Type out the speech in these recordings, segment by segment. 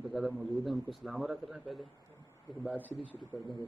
बकायदा मौजूद है उनको सलाम वरा करना है पहले फिर बात सीधी शुरू कर देंगे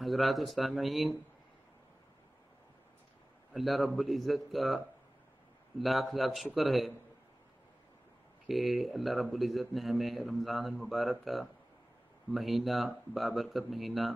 हजरत सामीन अल्लाह रब्बुल इज़्ज़त का लाख लाख शुक्र है कि अल्लाह रब्बुल इज़्ज़त ने हमें रमज़ान मुबारक का महीना बाबरकत महीना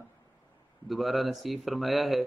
दोबारा नसीब फरमाया है।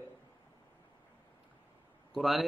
कुरान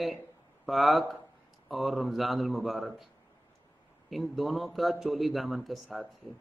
पाक और रमज़ान मुबारक, इन दोनों का चोली दामन का साथ है।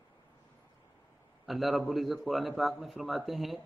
अल्लाह रब्बुल इज़्ज़त कुरान पाक में फरमाते हैं,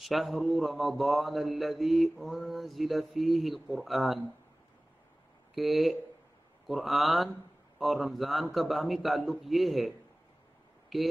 शहरु रमदान उनजिल फीहिल कुरान के कुरान और रमज़ान का बाहमी ताल्लुक ये है कि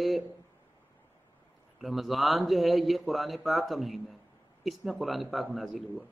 रमज़ान जो है, ये कुरान पाक का महीना है। इसमें कुरान पाक नाजिल हुआ।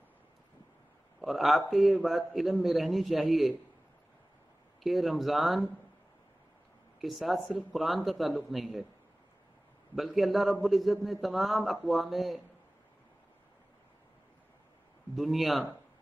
और आपके ये बात इलम में रहनी चाहिए कि रमज़ान के साथ सिर्फ़ कुरान का ताल्लुक नहीं है, बल्कि अल्लाह रब्बुल इज़्ज़त ने तमाम अकवाम दुनिया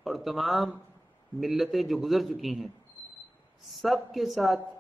और तमाम मिलतें जो गुजर चुकी हैं सब के साथ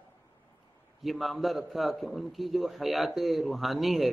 ये मामला रखा कि उनकी जो हयात रूहानी है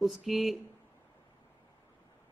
उसकी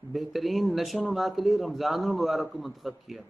बेहतरीन नशो नुमा के लिए रमज़ान मुबारक को मंतखब किया।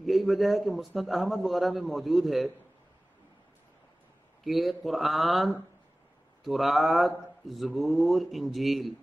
यही वजह है कि मुस्ंद अहमद वगैरह में मौजूद है कि कुरान तुरात, ज़बूर, इंजील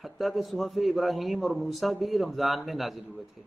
हती के सुहफ़ इब्राहिम और मूसा भी रमज़ान में नाजिल हुए थे।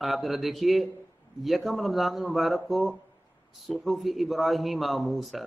आप जरा देखिए, यकम रमज़ान मुबारक को सहूफ़ इब्राहिम मूसा।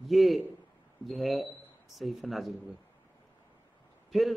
ये जो है सहीफ़ नाजिल हुए। फिर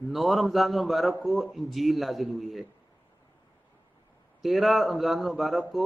नौ रमज़ान मुबारक को इंजील नाजिल हुई है। तेरह रमज़ान मुबारक को,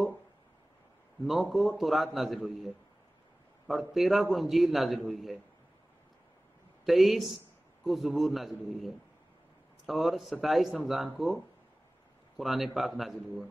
नौ को तोरात नाजिल हुई है और तेरह को इंजील नाजिल हुई है। तेईस को ज़बूर नाजिल हुई है और सताईस रमज़ान को कुरान पाक नाजिल हुआ।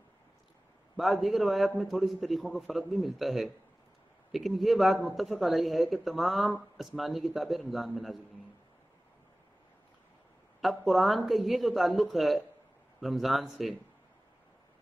बाद दीगर रवायात में थोड़ी सी तरीक़ों का फ़र्क भी मिलता है। लेकिन ये बात मुतफ़ अलई है कि तमाम आसमानी किताबें रमज़ान में नाजिल हुई हैं। अब कुरान का ये जो ताल्लुक़ है रमज़ान से,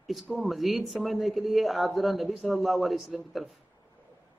इसको मज़ीद समझने के लिए आप ज़रा नबी सल्लल्लाहु अलैहि वसल्लम की तरफ़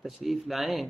तशरीफ़ लाएँ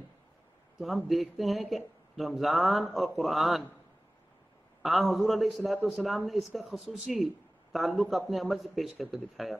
तो हम देखते हैं कि रमज़ान और कुरान, आ, हजूर सलाम ने इसका खसूसी ताल्लुक अपने अमल से पेश करके दिखाया।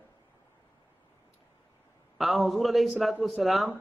आ हजूर सलाम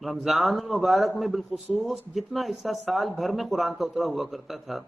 रमज़ान मुबारक में बिलखसूस जितना हिस्सा साल भर में कुरान का उतरा हुआ करता था,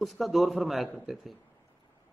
उसका दौर फरमाया करते थे।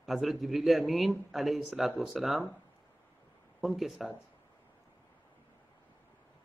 हज़रत जबरील अमीन सलाम उनके साथ।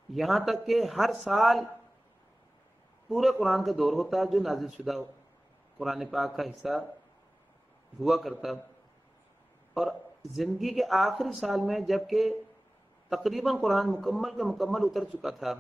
यहाँ तक के हर साल पूरे कुरान का दौर होता है जो नाजिल शुदा कुरान पाक का हिस्सा हुआ करता। और ज़िंदगी के आखिरी साल में जबकि तकरीबन कुरान मुकम्मल का मुकम्मल उतर चुका था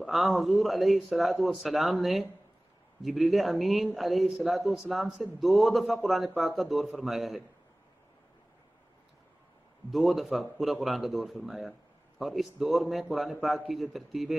तो आ हजूर सलाम ने जबरील अमीन सलाम से दो दफ़ा कुरान पाक का दौर फरमाया है। दो दफ़ा पूरा कुरान का दौर फरमाया। और इस दौर में कुरान पाक की जो तरतीब,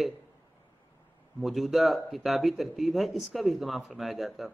मौजूदा किताबी तरतीब है, इसका भी अहतमाम फरमाया जाता।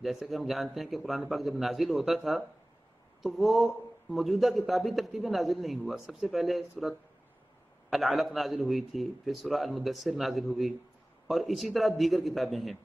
जैसे कि हम जानते हैं कि कुरान पाक जब नाजिल होता था तो वो मौजूदा किताबी तरतीब नाजिल नहीं हुआ। सबसे पहले सूरत अलक नाजिल हुई थी, फिर सूरह अलमुदसर नाजिल हुई और इसी तरह दीगर किताबें हैं,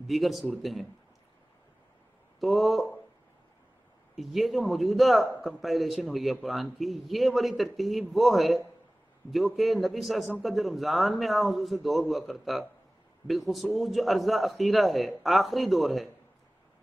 दीगर सूरतें हैं। तो ये जो मौजूदा कंपाइलेशन हुई है कुरान की, ये वाली तरतीब वो है जो कि नबी वसल्लम का जो रमज़ान में आ हजूर से दौर हुआ करता। बिलखसूस जो अर्जा अखीरा है, आखिरी दौर है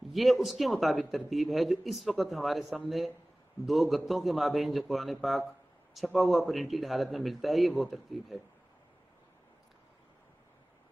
ये उसके मुताबिक तरतीब है जो इस वक्त हमारे सामने दो गत्तों के माबेन जो कुरान पाक छपा हुआ प्रिंटेड हालत में मिलता है, ये वो तरतीब है।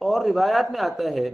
और रिवायात में आता है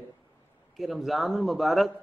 कि रमज़ान मुबारक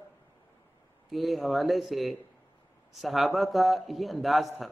के हवाले से सहाबा का ये अंदाज था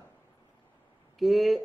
कि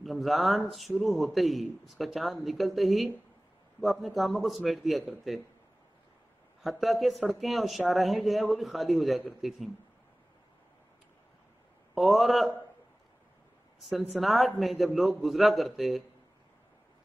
रमज़ान शुरू होते ही, उसका चाँद निकलते ही वो अपने कामों को समेट दिया करते। हती कि सड़कें और शाहराहें जो है वो भी खाली हो जाया करती थी। और सनसनाहट में जब लोग गुजरा करते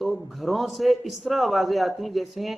तो घरों से इस तरह आवाज़ें आती जैसे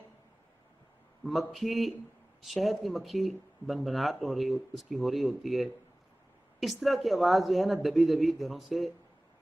मक्खी, शहद की मक्खी बनबनाट हो रही उसकी हो रही होती है। इस तरह की आवाज़ जो है ना दबी दबी घरों से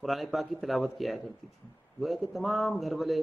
कुरान पाक की तलावत किया करती थी। गोया कि तमाम घर वाले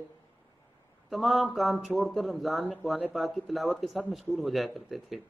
तमाम काम छोड़कर रमज़ान में कुरान पाक की तलावत के साथ मशहूर हो जाया करते थे।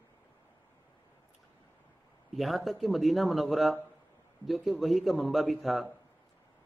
यहाँ तक कि मदीना मनवरा जो कि वही का मंबा भी था,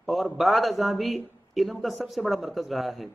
और बाद अजा भी इलम का सबसे बड़ा मरकज रहा है।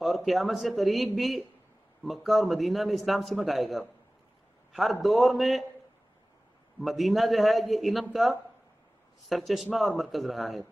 और क़्यामत से करीब भी मक्का और मदीना में इस्लाम सिमट आएगा। हर दौर में मदीना जो है, ये इलम का सरचश्मा और मरकज रहा है।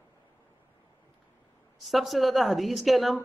सबसे ज़्यादा हदीस का इलम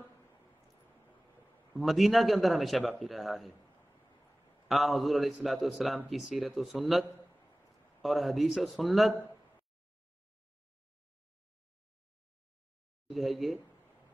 मदीना के अंदर हमेशा बाकी रहा है। हाँ हजूर सलाम की सीरत और सुन्नत और हदीस और सुन्नत। है ये,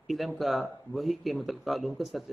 इलम का, वही के मतलब का सच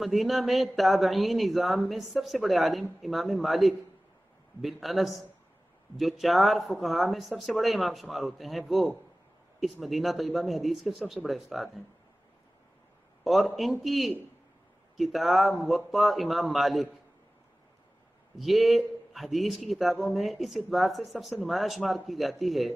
मदीना में ताबईन निज़ाम में सबसे बड़े आलिम इमाम मालिक बिन अनस, जो चार फुकहा में सबसे बड़े इमाम शुमार होते हैं, वो इस मदीना तयबा में हदीस के सबसे बड़े उस्ताद हैं। और इनकी किताब मुत्ता इमाम मालिक, ये हदीस की किताबों में इस एतबार से सबसे नुमाया शुमार की जाती है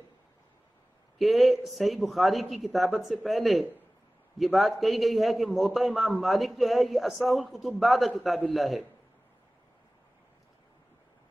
कि सही बुखारी की किताबत से पहले ये बात कही गई है कि मोता इमाम मालिक जो है, ये असाहुल कुतुब बाद किताबिल्ला है।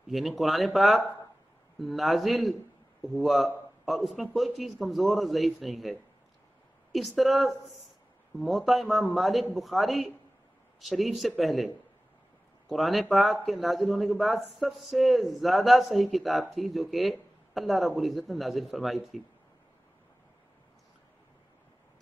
यानी कुरान पाक नाजिल हुआ। और उसमें कोई चीज़ कमज़ोर और ज़यीफ़ नहीं है। इस तरह मोता इमाम मालिक बुखारी शरीफ से पहले, कुरान पाक के नाजिल होने के बाद सबसे ज़्यादा सही किताब थी जो कि अल्लाह रब्बुल इज़्ज़त ने नाजिल फरमाई थी।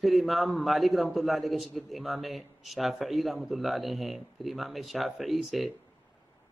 फिर इमाम मालिक रहमत के शिकत इमाम शाफ़ी रहमत हैं, फिर इमाम शाफ़ी से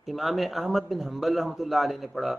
इमाम अहमद बिन हम्बल रहमत ने पढ़ा।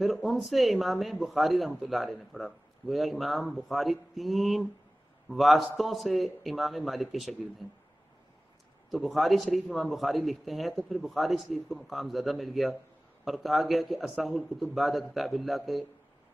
फिर उनसे इमाम बुखारी रहमत ने पढ़ा, गोया इमाम बुखारी तीन वास्तों से इमाम मालिक के शगिर्द हैं। तो बुखारी शरीफ इमाम बुखारी लिखते हैं तो फिर बुखारी शरीफ को मुकाम ज़्यादा मिल गया और कहा गया कि असाहुल कुतुब बाद किताबिल्ला के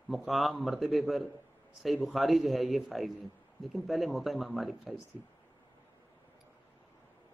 मुकाम मरतबे पर सही बुखारी जो है, ये फ़ाइज है। लेकिन पहले मोता इमाम मालिक फाइज थी।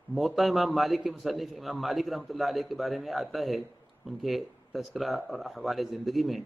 मोता इमाम मालिक के मुसनफ़ इमाम मालिक रहमत के बारे में आता है, उनके तस्करा और अहवाल ज़िंदगी में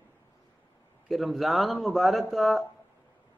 कि रमज़ान मुबारक का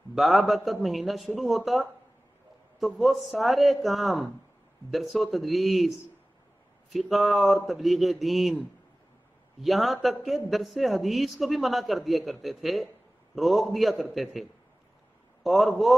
बाबरकत महीना शुरू होता तो वो सारे काम दरसो तदरीस, फ़िका और तबलीग दीन, यहाँ तक के दरस हदीस को भी मना कर दिया करते थे, रोक दिया करते थे। और वो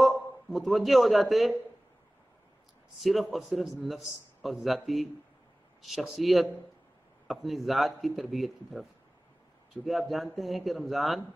मुतवजह हो जाते सिर्फ़ और सिर्फ़ नफ्स और ज़ाती शख्सियत अपनी ज़ात की तरबियत की तरफ़। चूँकि आप जानते हैं कि रमज़ान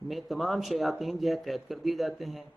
में तमाम शयातीन जो है कैद कर दिए जाते हैं,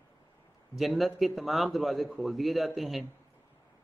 जन्नत के तमाम दरवाजे खोल दिए जाते हैं,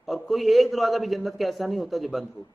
और कोई एक दरवाज़ा भी जन्नत का ऐसा नहीं होता जो बंद हो।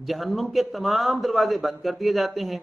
जहन्नुम के तमाम दरवाजे बंद कर दिए जाते हैं।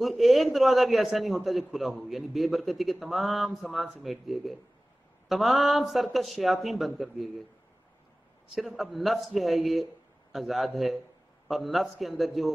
कोई एक दरवाज़ा भी ऐसा नहीं होता जो खुला हो, यानी बेबरकती के तमाम सामान समेट दिए गए, तमाम सरकस शयातीन बंद कर दिए गए। सिर्फ़ अब नफ्स जो है ये आज़ाद है और नफ्स के अंदर जो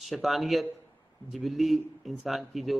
शैतानियत, जबिली इंसान की जो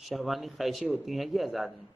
शहवानी ख्वाहिशें होती हैं, ये आज़ाद हैं।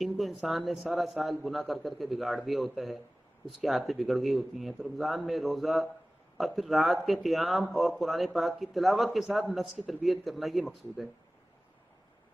इनको इंसान ने सारा साल गुना कर करके बिगाड़ दिया होता है, उसके आते बिगड़ गई होती हैं। तो रमज़ान में रोज़ा और फिर रात के क़्याम और कुरान पाक की तिलावत के साथ नफ्स की तरबियत करना ये मकसूद है।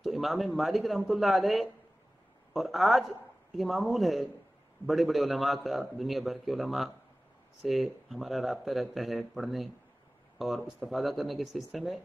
तो इमाम मालिक रहमत और आज ये मामूल है बड़े बड़े का, दुनिया भर के से हमारा रबता रहता है पढ़ने और इस्तफादा करने के सिलसिले में।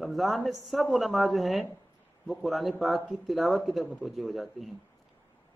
रमज़ान में सब उलमा जो हैं, वो कुरान पाक की तिलावत की तरफ़ मुतवजह हो जाते हैं।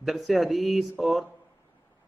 दरस हदीस और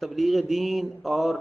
तबलीग दीन और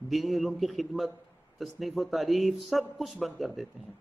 दीनी की खिदमत, तसनीफ़ व तारीफ़ सब कुछ बंद कर देते हैं।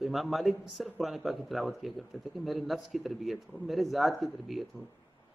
तो इमाम मालिक सिर्फ़ कुरान पाक की तिलावत किया करते थे कि मेरे नफ्स की तरबियत हो, मेरे ज़ात की तरबियत हो।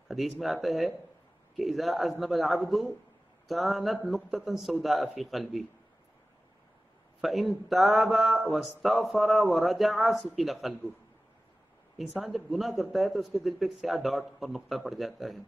हदीस में आता है कि इज़ा अजनब आबदू कानत नुकतन सौदा अफ़ी कलबी फ़िन ताबा वस्तफ़रा व रजा सुकीला इंसान जब गुनाह करता है तो उसके दिल पे एक स्याह डॉट और नुकता पड़ जाता है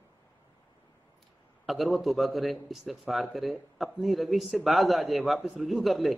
अगर वो तोबा करे इस्तफार करे अपनी रविश से बाज आ जाए वापस रुजू कर ले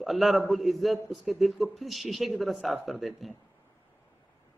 तो अल्लाह रब्बुल इज़्ज़त उसके दिल को फिर शीशे की तरह साफ़ कर देते हैं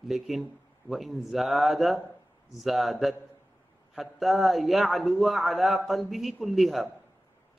लेकिन वह इन ज़्यादा ज़्यादत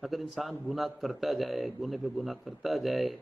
अगर इंसान गुनाह करता जाए, गुने पे गुनाह करता जाए,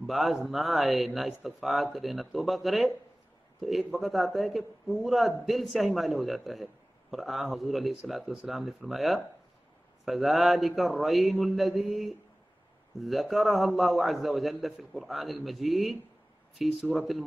बाज ना आए, ना इस्तफार करे, ना तोबा करे तो एक वक्त आता है कि पूरा दिल ही मायल हो जाता है। और आ हजूर सलाम ने फरमाया, फजालिका रईनुल्लज़ी ज़करह अल्लाह अज़्ज़ व जल्ल फ़िल क़ुरआनिल मजीद फ़ी सूरतिल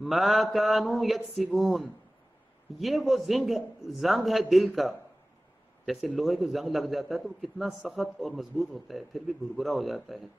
मा कानू यक्सिबून ये वो जिंग, जंग है दिल का। जैसे लोहे को जंग लग जाता है तो वो कितना सख्त और मज़बूत होता है, फिर भी घुरघुरा हो जाता है।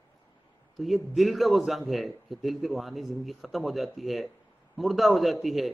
तो ये दिल का वो जंग है कि दिल की रूहानी ज़िंदगी खत्म हो जाती है, मुर्दा हो जाती है।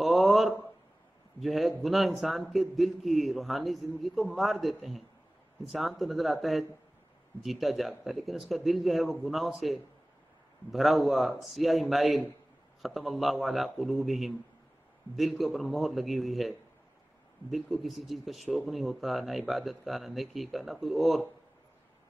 और जो है गुना इंसान के दिल की रूहानी ज़िंदगी को मार देते हैं। इंसान तो नज़र आता है जीता जागता लेकिन उसका दिल जो है वो गुनाहों से भरा हुआ, सियाही माइल। ख़त्म अल्लाह वाला दिल के ऊपर मोहर लगी हुई है। दिल को किसी चीज़ का शौक नहीं होता, ना इबादत का, ना नेकी का, ना कोई और।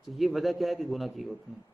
तो ये वजह क्या है कि गुना किए होते हैं?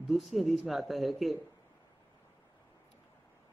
दूसरी हदीस में आता है कि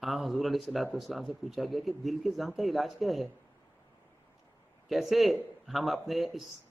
हाँ हजूर सलाम से पूछा गया कि दिल के जंग का इलाज क्या है? कैसे हम अपने इस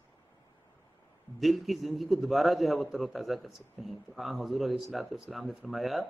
दिल की ज़िंदगी को दोबारा जो है वो तरोताज़ा कर सकते हैं? तो हाँ हजूर सलाम ने फरमाया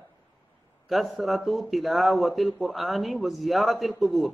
कसरत तिलावतिल कुरानी व जियारतिल कबूर।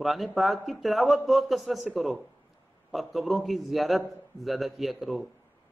कुरान पाक की तिलावत बहुत कसरत से करो और कब्रों की जियारत ज़्यादा किया करो,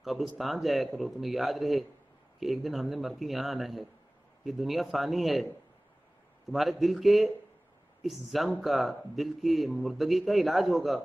कब्रस्तान जाया करो। तुम्हें याद रहे कि एक दिन हमने मर के यहाँ आना है, ये दुनिया फ़ानी है। तुम्हारे दिल के इस जंग का, दिल की मुर्दगी का इलाज होगा।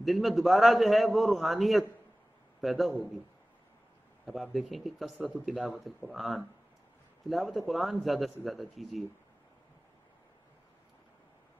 दिल में दोबारा जो है वो रूहानियत पैदा होगी। अब आप देखें कि कसरत तिलावत कुरान तिलावत कुरान ज़्यादा से ज़्यादा कीजिए।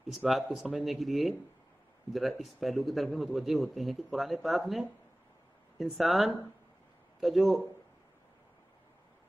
इस बात को समझने के लिए ज़रा इस पहलू की तरफ़ भी मुतवजह होते हैं कि कुरान पाक ने इंसान का जो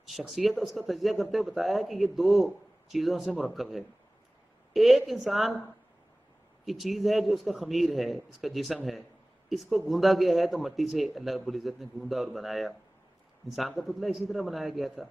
शख्सियत है, उसका तजिया करते हुए बताया है कि ये दो चीज़ों से मुरकब है। एक इंसान की चीज़ है जो उसका खमीर है, इसका जिसम है, इसको गूंदा गया है तो मट्टी से अल्लाह रबुल्ज़त ने गूंदा और बनाया। इंसान का पुतला इसी तरह बनाया गया था।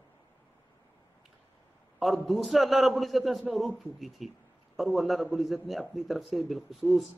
और दूसरा अल्लाह रबुल्ज़त ने उसमें रूप फूकी थी। और वो अल्लाह रबुल्ज़त ने अपनी तरफ़ से बिलखसूस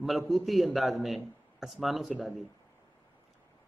मलकूती अंदाज में आसमानों से डाली।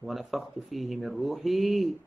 वन फ़ी में रूही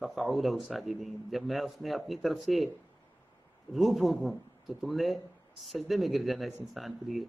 फ़ाउल साजिदीन। जब मैं उसमें अपनी तरफ़ से रूह फूकूँ तो तुमने सजदे में गिर जाना इस इंसान के लिए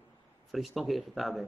फरिश्तों के खिताब है।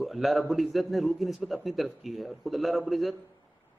तो अल्लाह रब्बुल इज़्ज़त ने रूह की नस्बत अपनी तरफ़ की है और खुद अल्लाह रब्बुल इज़्ज़त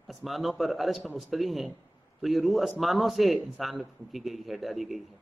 आसमानों पर अरश पर मुस्तरी हैं। तो ये रूह आसमानों से इंसान में फूकी गई है, डाली गई है।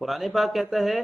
कुरान पाक कहता है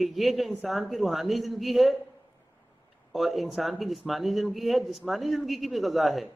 कि ये जो इंसान की रूहानी ज़िंदगी है और इंसान की जिस्मानी ज़िंदगी है, जिस्मानी ज़िंदगी की भी गज़ा है।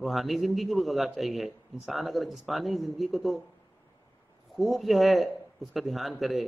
रूहानी ज़िंदगी की भी गज़ा चाहिए। इंसान अगर जिस्मानी ज़िंदगी को तो खूब जो है उसका ध्यान करे।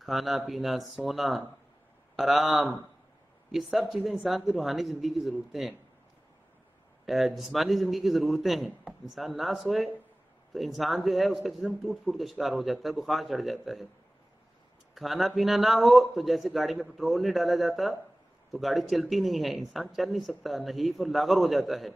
खाना, पीना, सोना, आराम, ये सब चीज़ें इंसान की रूहानी ज़िंदगी की ज़रूरतें हैं। जिस्मानी ज़िंदगी की ज़रूरतें हैं। इंसान ना सोए तो इंसान जो है उसका जिसम टूट फूट का शिकार हो जाता है, बुखार चढ़ जाता है। खाना पीना ना हो तो जैसे गाड़ी में पेट्रोल नहीं डाला जाता तो गाड़ी चलती नहीं है। इंसान चल नहीं सकता, नहीफ और लागर हो जाता है।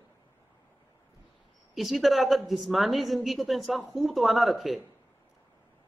इसी तरह अगर जिस्मानी ज़िंदगी को तो इंसान खूब तोाना रखे,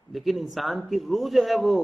लेकिन इंसान की रूह जो है वो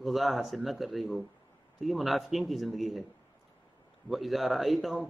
गजा हासिल न कर रही हो तो ये मुनाफिकीन की ज़िंदगी है। वह इज़ार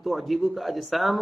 तो अजीब का अजसाम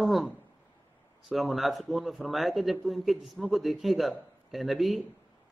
हम सूरा मुनाफिकून में फरमाया कि जब तू इनके जिस्मों को देखेगा, ए नबी,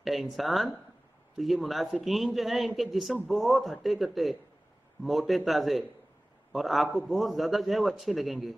ए इंसान तो ये मुनाफिकीन जो हैं, इनके जिस्म बहुत हट्टे कट्टे मोटे, ताज़े, और आपको बहुत ज़्यादा जो है वो अच्छे लगेंगे,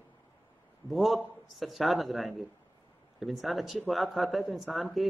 बहुत सरशार नज़र आएँगे। जब इंसान अच्छी खुराक खाता है तो इंसान के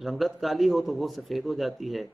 रंगत काली हो तो वो सफ़ेद हो जाती है।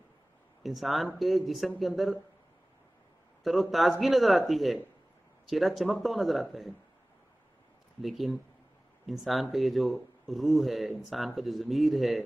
इंसान के जिसम के अंदर तरोताजगी नज़र आती है, चेहरा चमकता हुआ नज़र आता है। लेकिन इंसान का ये जो रूह है, इंसान का जो ज़मीर है,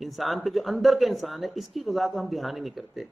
इंसान का जो अंदर का इंसान है, इसकी गज़ा को हम ध्यान ही नहीं करते।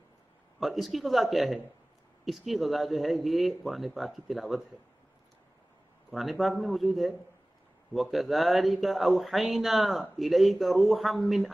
और इसकी गज़ा क्या है? इसकी गज़ा जो है, ये कुरान पाक की तिलावत है। कुरान पाक में मौजूद है वकदारिक अवहैना इलैका रूहम मिन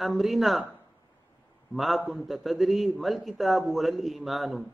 मा तदरी मल किताब वलल ईमान,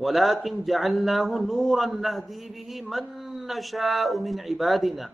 वलाकिन जअलनाहु नूरन नहदी बिही मन नशाउ मिन इबादिना।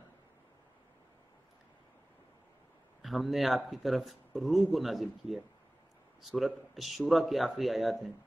हमने आपकी तरफ़ रूह को नाजिल किया सूरत शुरा की आखिरी आयत हैं।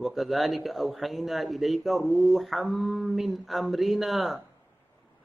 वकदालिक अवहैना इलैका रूहम अमरिना।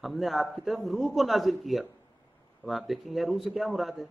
हमने आपकी तरफ़ रूह को नाजिल किया। अब आप देखेंगे रूह से क्या मुराद है?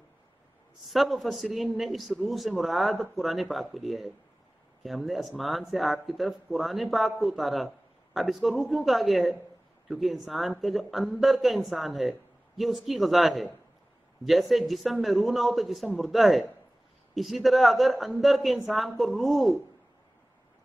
सब मुफसरीन ने इस रूह से मुराद कुरान पाक को लिया है कि हमने आसमान से आपकी तरफ़ कुरान पाक को उतारा। अब इसको रूह क्यों कहा गया है? क्योंकि इंसान का जो अंदर का इंसान है, ये उसकी गजा है। जैसे जिसम में रूह ना हो तो जिसम मुर्दा है। इसी तरह अगर अंदर के इंसान को रूह,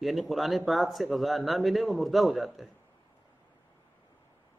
यानी कुरान पाक से गजा ना मिले, वो मुर्दा हो जाता है।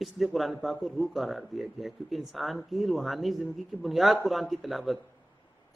इसलिए कुरान पाक को रूह करार दिया गया है, क्योंकि इंसान की रूहानी ज़िंदगी की बुनियाद कुरान की तलावत,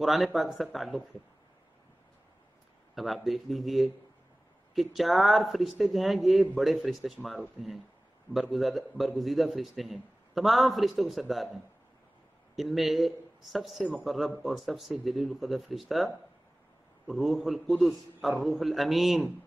कुरान पाक के साथ ताल्लुक है। अब आप देख लीजिए कि चार फरिश्ते जो हैं, ये बड़े फरिश्ते शुमार होते हैं बरगुजीदा फरिश्ते हैं, तमाम फरिश्तों के सरदार हैं। इनमें सबसे मुकर्रब और सबसे जलील कदर फरिश्ता रूहुल कुदस और रूहुल अमीन,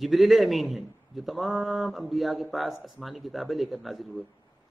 जबरील अमीन है, जो तमाम अम्बिया के पास आसमानी किताबें लेकर नाजिल हुए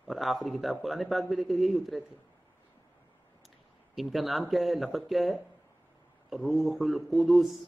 और आखिरी किताब कुरान पाक भी लेकर यही उतरे थे। इनका नाम क्या है? लफत क्या है? रूहुल कुदस,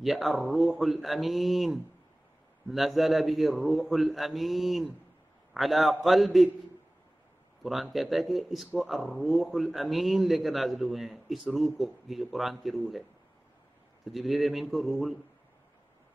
या रूहुल अमीन, नजल भी रूहुल अमीन, अला कल्बिक कुरान कहता है कि इसको अर्रूहुल अमीन लेकर नाजिल हुए हैं, इस रूह को, ये जो कुरान की रूह है। तो जबरील अमीन को रूहुल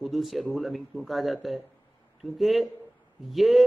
कुदूस या रूहुल अमीन क्यों कहा जाता है? क्योंकि ये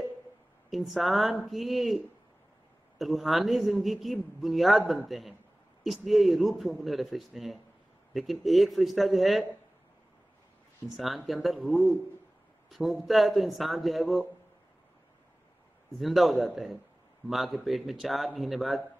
इंसान की रूहानी ज़िंदगी की बुनियाद बनते हैं, इसलिए ये रूह फूंकने वाले फरिश्ते हैं। लेकिन एक फरिश्ता जो है, इंसान के अंदर रूह फूंकता है तो इंसान जो है वो ज़िंदा हो जाता है। माँ के पेट में चार महीने बाद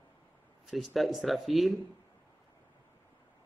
फरिश्ता इसराफील,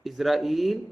इसराइल,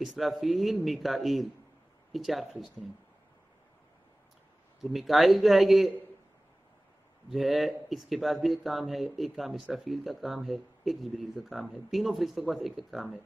इसराफील, मिकाइल, ये चार फरिश्ते हैं। तो मिकाइल जो है ये, जो है इसके पास भी एक काम है, एक काम इसराफील का काम है, एक जबरील का काम है। तीनों फरिश्तों के पास एक एक काम है।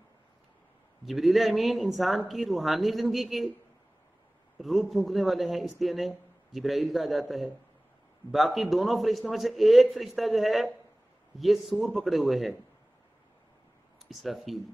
जबरील अमीन इंसान की रूहानी ज़िंदगी की रूप फूकने वाले हैं, इसलिए इन्हें जबराइल कहा जाता है। बाकी दोनों फरिश्तों में से एक फरिश्ता जो है, ये सूर पकड़े हुए है, इसराफील।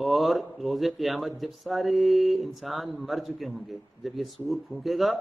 और रोज़े क़यामत जब सारे इंसान मर चुके होंगे, जब ये सूर फूकेगा,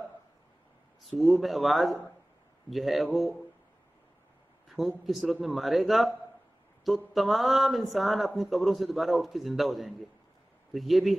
सूर में आवाज़ जो है वो फूक की सूरत में मारेगा तो तमाम इंसान अपनी कब्रों से दोबारा उठ के ज़िंदा हो जाएँगे। तो ये भी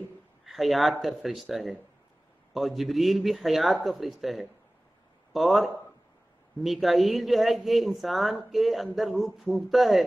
हयात का फरिश्ता है, और जबरील भी हयात का फरिश्ता है। और मिकाइल जो है, ये इंसान के अंदर रूह फूकता है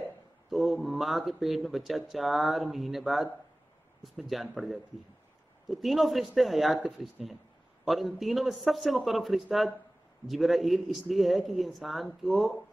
तो माँ के पेट में बच्चा चार महीने बाद उसमें जान पड़ जाती है। तो तीनों फरिश्ते हयात के फरिश्ते हैं और इन तीनों में सबसे मुकर फरिश्ता जबराइल इसलिए है कि ये इंसान को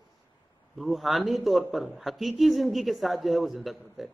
रूहानी तौर पर, हकीकी ज़िंदगी के साथ जो है वो ज़िंदा करता है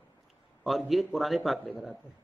और ये कुरान पाक लेकर आता है।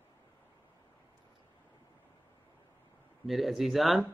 मेरे अजीजान,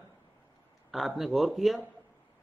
आपने गौर किया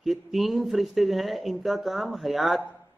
कि तीन फरिश्ते जो हैं, इनका काम हयात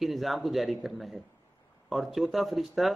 के निज़ाम को जारी करना है। और चौथा फरिश्ता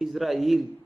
इसराइल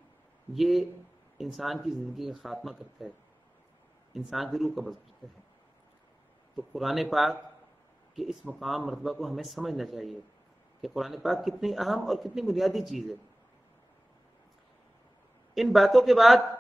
ये इंसान की ज़िंदगी का खात्मा करता है। इंसान की रूह कब्ज करता है। तो कुरान पाक के इस मुकाम, मरतबा को हमें समझना चाहिए कि कुरान पाक कितनी अहम और कितनी बुनियादी चीज़ है। इन बातों के बाद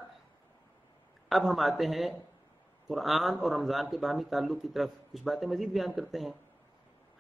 अब हम आते हैं कुरान और रमज़ान के बाहमी ताल्लुक की तरफ़ कुछ बातें मजीद बयान करते हैं।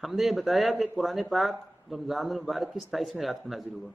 हमने ये बताया कि कुरान पाक रमज़ान मुबारक की सताईसवीं रात को नाजिल हुआ।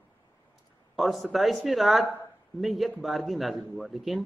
और सताईसवीं रात में यक बारगी नाजिल हुआ, लेकिन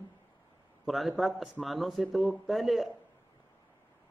कुरान पाक आसमानों से तो पहले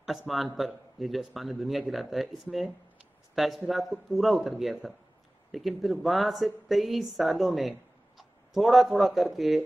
आसमान पर, ये जो आसमान दुनिया गिराता है, इसमें सताईसवीं रात को पूरा उतर गया था। लेकिन फिर वहाँ से तेईस सालों में थोड़ा थोड़ा करके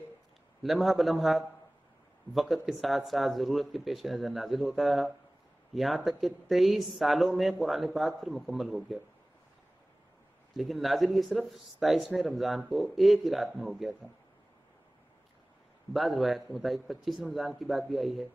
लम्हा बलम्हा वक़्त के साथ साथ ज़रूरत के पेश नज़र नाजिल होता रहा यहाँ तक कि तेईस सालों में कुरान पाक फिर मुकम्मल हो गया। लेकिन नाजिल ये सिर्फ़ सताईसवें रमज़ान को एक ही रात में हो गया था। बाद रिवायत के मुताबिक पच्चीस रमज़ान की बात भी आई है।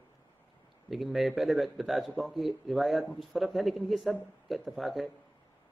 लेकिन मैं पहले बता चुका हूँ कि रिवायात में कुछ फ़र्क है, लेकिन ये सब का इतफाक़ है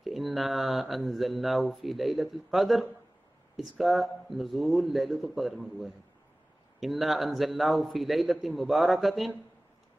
कि इन्ना अनजल्नाफ़ी लैलतुल इसका नजूल लैलतुल में हुआ है। इन्ना अनजल्लाफ़ी लैलत मुबारकतिन।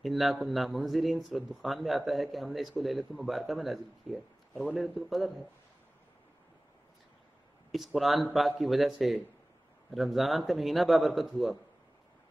इन्ना कुन्ना मुंजरीन। सूरत में आता है कि हमने इसको लैलत मुबारक में नाजिल किया है, और वो लैलतुल है। इस कुरान पाक की वजह से रमज़ान का महीना बाबरकत हुआ।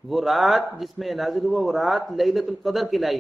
वो रात जिसमें नाजिल हुआ, वो रात लईलतुल कदर लाई,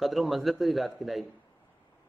कदर मंजलत की रात लाई।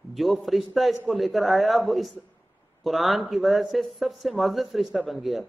जो फरिश्ता इसको लेकर आया, वो इस कुरान की वजह से सबसे मजद फरिश्ता बन गया।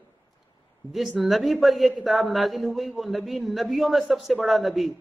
जिस नबी पर यह किताब नाजिल हुई, वो नबी नबियों में सबसे बड़ा नबी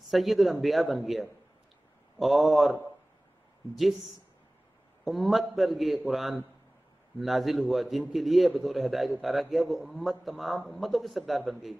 सैदुल अंबिया बन गया। और जिस उम्मत पर ये कुरान नाजिल हुआ, जिनके लिए बतौर हदायत उतारा गया, वो उम्मत, तमाम उम्मतों के सरदार बन गई।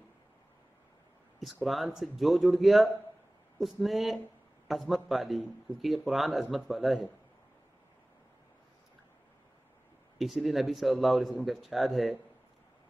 इस कुरान से जो जुड़ गया, उसने अजमत पा ली, क्योंकि ये कुरान अजमत वाला है। इसीलिए नबी सल्लल्लाहु अलैहि वसल्लम का इरशाद है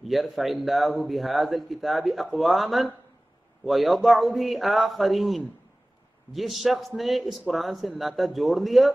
यरफ़िल्लाहु बिहाज़ल किताब अक़वामन व आखरीन जिस शख्स ने इस कुरान से नाता जोड़ लिया,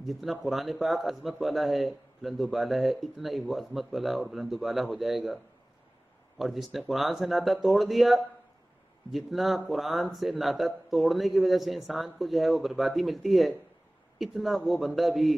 जितना कुरान पाक अजमत वाला है बुलंदोबाला है, इतना ही वो अजमत वाला और बुलंदोबाला हो जाएगा। और जिसने कुरान से नाता तोड़ दिया, जितना कुरान से नाता तोड़ने की वजह से इंसान को जो है वो बर्बादी मिलती है, इतना वो बंदा भी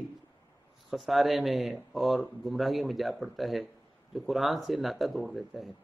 खसारे में और गुमराहियों में जा पड़ता है। जो कुरान से नाता तोड़ देता है।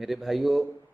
मेरे भाइयों,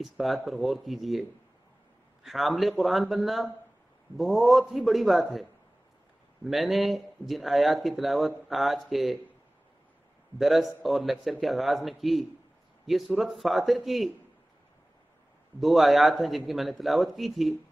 इस बात पर गौर कीजिए। हामले कुरान बनना बहुत ही बड़ी बात है। मैंने जिन आयात की तलावत आज के दरस और लेक्चर के आगाज़ में की, ये सूरत फातिर की दो आयात हैं जिनकी मैंने तलावत की थी।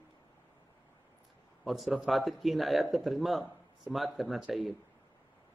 और सूरत फातिर की इन आयात का तर्जमा समाप्त करना चाहिए।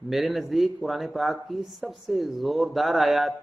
मेरे नज़दीक कुरान पाक की सबसे ज़ोरदार आयात,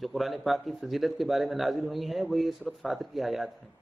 जो कुरान पाक की फजीलत के बारे में नाजिल हुई हैं, वो ये सूरत फातिर की आयात हैं।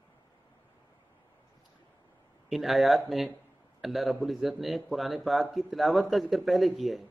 इन आयात में अल्लाह रब्बुल इज़्ज़त ने कुरान पाक की तिलावत का ज़िक्र पहले किया है।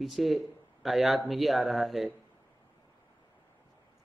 पीछे आयात में ये आ रहा है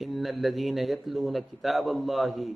इन लदीन यतलून किताब अल्लाही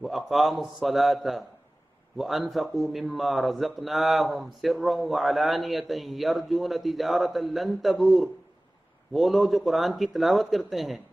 व अकामसलात व अनफ़ू मम्मा रज़क़नाहुम सिर्रन व अलानियतन यरजून तिजारत लन तबूर वो लोग जो कुरान की तिलावत करते हैं,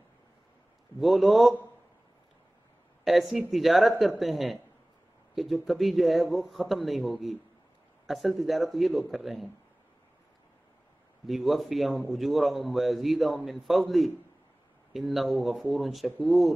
वो लोग ऐसी तिजारत करते हैं कि जो कभी जो है वो ख़त्म नहीं होगी। असल तिजारत तो ये लोग कर रहे हैं। गफ़ूरुन शकूर।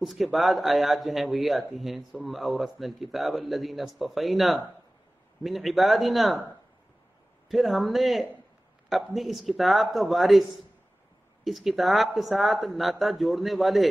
उसके बाद आयात जो हैं वो ये आती हैं सुम औरसनल किताब अल्लज़ीन मिन इबादिना। फिर हमने अपनी इस किताब का वारिस, इस किताब के साथ नाता जोड़ने वाले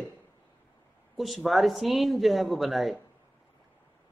कुछ वारिसीन जो है वो बनाए।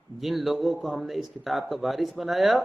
जिन लोगों को हमने इस किताब का वारिस बनाया,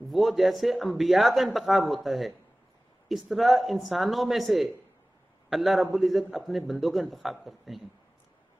वो जैसे अम्बिया का इंतखब होता है, इस तरह इंसानों में से अल्लाह रब्बुल इज़्ज़त अपने बंदों का इंतखब करते हैं।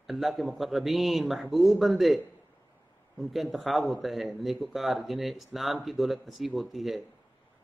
अल्लाह के मुकर्रबीन, महबूब बंदे, उनका इंतखब होता है, नेकोकार जिन्हें इस्लाम की दौलत नसीब होती है।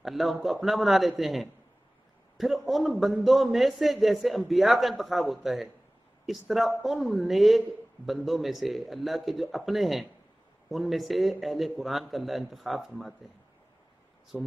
अल्लाह उनको अपना बना लेते हैं। फिर उन बंदों में से जैसे अम्बिया का इंतखब होता है, इस तरह उन नेक बंदों में से, अल्लाह के जो अपने हैं, उनमें से अहले कुरान का अल्लाह इंतखब फरमाते हैं।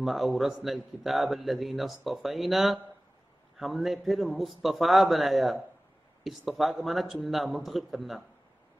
औरसन किताब हमने फिर मुस्तफ़ा बनाया। इस्तफ़ा का माना चुनना, मुंतखब करना।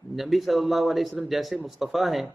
नबी सल्लल्लाहु अलैहि वसल्लम जैसे मुस्तफ़ा हैं,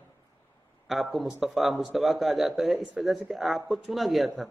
आपको मुस्तफ़ा मुस्तफ़ा कहा जाता है, इस वजह से कि आपको चुना गया था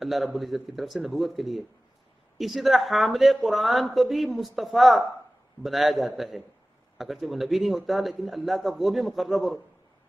अल्लाह रब्बुल इज़्ज़त की तरफ़ से नबूवत के लिए। इसी तरह हामिल कुरान को भी मुस्तफ़ा बनाया जाता है। अगरचे वो नबी नहीं होता, लेकिन अल्लाह का वो भी मुकर्रब और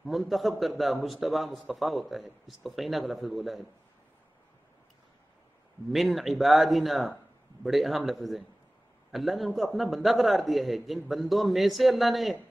मुंतखब करदा मुशतबा मुस्तफ़ा होता है। इस्तफ़ीना का लफ्ज़ बोला है। मिन इबादिना, बड़े अहम लफ्ज़ हैं। अल्लाह ने उनको अपना बंदा करार दिया है। जिन बंदों में से अल्लाह ने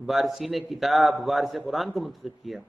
वारसीन किताब, वारिस कुरान को मुंतखब किया।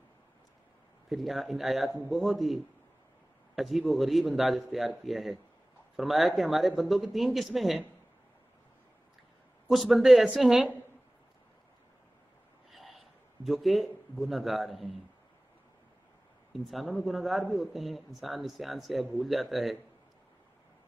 फिर यहाँ इन आयात में बहुत ही अजीब व गरीब अंदाज इख्तियार किया है। फरमाया कि हमारे बंदों की तीन किस्में हैं। कुछ बंदे ऐसे हैं जो कि गुनागार हैं। इंसानों में गुनागार भी होते हैं। इंसान निशान से भूल जाता है।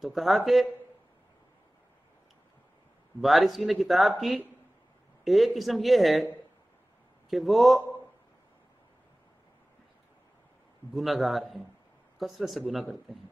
तो कहा कि वारिसी ने किताब की एक किस्म यह है कि वो गुनागार हैं, कसरत से गुना करते हैं।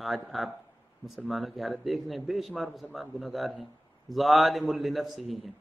आज आप मुसलमानों की हालत देख लें, बेशुमार मुसलमान गुनागार हैं ालिमनफ्स ही हैं।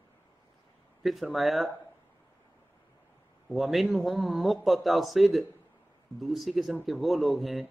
फिर फरमाया वमिन मुकतसिद दूसरी किस्म के वो लोग हैं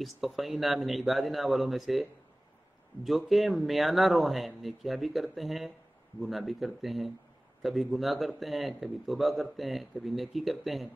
इस इस्तफ़ीना मिन इबादिना, वालों में से जो कि म्याना रो हैं, नेकिया भी करते हैं, गुना भी करते हैं। कभी गुना करते हैं, कभी तोबा करते हैं, कभी नेकी करते हैं।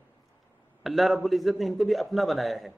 अल्लाह रब्बुल इज़्ज़त ने इनको भी अपना बनाया है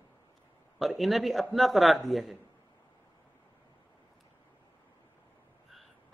और इन्हें भी अपना करार दिया है।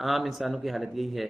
आम इंसानों की हालत यही है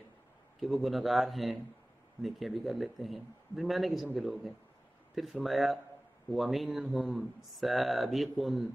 कि वो गुनागार हैं, नेकियाँ भी कर लेते हैं दरमियाने किस्म के लोग हैं। फिर फरमाया वमिन हम साबिकुन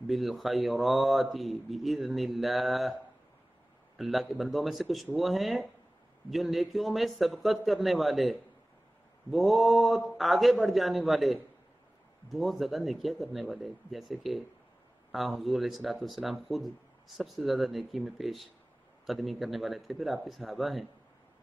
बिलखैराती बिइज़्निल्लाह। अल्लाह के बंदों में से कुछ वो हैं जो नेकियों में सबकत करने वाले, बहुत आगे बढ़ जाने वाले, बहुत ज़्यादा नेकियाँ करने वाले, जैसे कि हाँ हजूर सलाम खुद सबसे ज़्यादा नेकी में पेश कदमी करने वाले थे, फिर आपके सहाबा हैं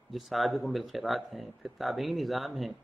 जो सबक बिलखैरात हैं, फिर ताबी निज़ाम हैं,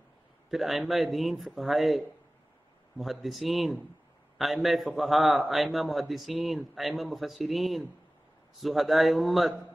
फिर आयमा दीन फ़ुकाए मुहदसिन आयम फ़ुकहा आयमा मुहदसिन आयमा मुफसरीन जुहदाय उम्मत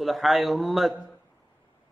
सुलहाय उम्मत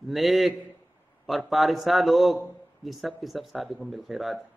नेक और पारिसा लोग, ये सब के सब सबक बिलखैरात हैं।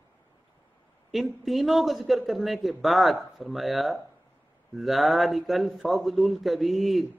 इन तीनों का ज़िक्र करने के बाद फरमाया फजलुल कबीर,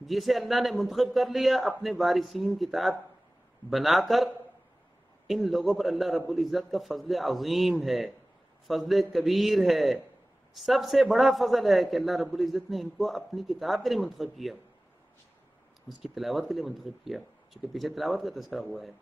जिसे अल्लाह ने मुंतखब कर लिया, अपने वारिसीन किताब बनाकर, इन लोगों पर अल्लाह रब्बुल इज़्ज़त का फजल अजीम है। फजल कबीर है। सबसे बड़ा फजल है कि अल्लाह रब्बुल इज़्ज़त ने इनको अपनी किताब के लिए मुंतखब किया। उसकी तिलावत के लिए मुंतखब किया। चूँकि पीछे तिलावत का तस्करा हुआ है।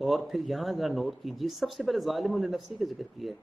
और फिर यहाँ जरा नोट कीजिए, सबसे पहले ालिम नफसी का ज़िक्र किया है।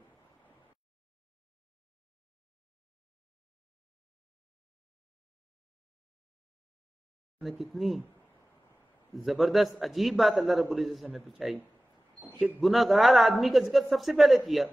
कितनी ज़बरदस्त अजीब बात अल्लाह इज़्ज़त से हमें पहुंचाई। कि गुनागार आदमी का ज़िक्र सबसे पहले किया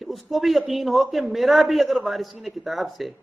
कि उसको भी यकीन हो कि मेरा भी अगर वारिसी ने किताब से,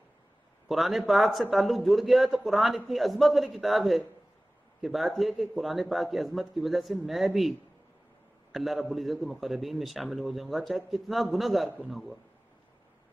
कुरान पाक से ताल्लुक जुड़ गया तो कुरान इतनी अजमत वाली किताब है कि बात यह कि कुरान पाक की अजमत की वजह से मैं भी अल्लाह रब्बुल इज़्ज़त के मुकरबीन में शामिल हो जाऊँगा, चाहे कितना गुनागार क्यों ना हुआ।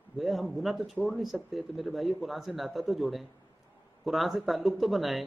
गया हम गुना तो छोड़ नहीं सकते तो मेरे भाई कुरान से नाता तो जोड़ें, कुरान से ताल्लुक तो बनाएँ,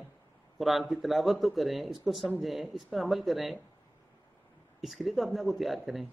कुरान की तलावत तो करें, इसको समझें, इस पर अमल करें इसके लिए तो अपने को तैयार करें।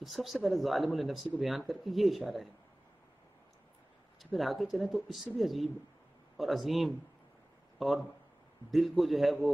तो सबसे पहले नफसी को बयान करके ये इशारा है। अच्छा फिर आगे चलें तो इससे भी अजीब और अजीम और दिल को जो है वो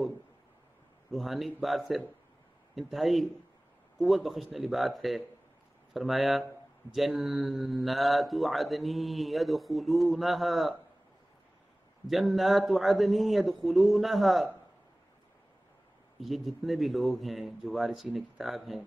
रूहानी बात से इंतहाई कुत बख्शने वाली बात है। फरमाया, जन्नत आदनी यदखुलूनहा। ये जितने भी लोग हैं, जो वारिसीन किताब हैं,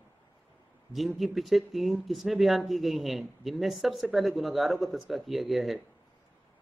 जिनकी पीछे तीन किस्में बयान की गई हैं, जिनमें सबसे पहले गुनागारों का तस्करा किया गया है,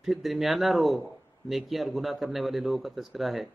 फिर दरमियाना रो, नेकियाँ और गुना करने वाले लोगों का तस्करा है।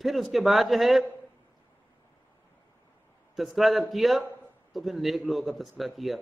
फिर उसके बाद जो है, तस्करा जब किया तो फिर नेक लोगों का तस्करा किया।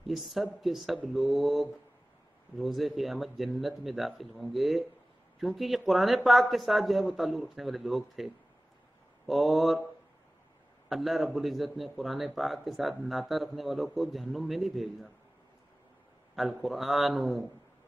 ये सब के सब लोग रोज़े क़यामत जन्नत में दाखिल होंगे, क्योंकि ये कुरान पाक के साथ जो है, वो ताल्लुक रखने वाले लोग थे। और अल्लाह रब्बुल इज़्ज़त ने कुरान पाक के साथ नाता रखने वालों को जहनुम में नहीं भेजना अल कुरान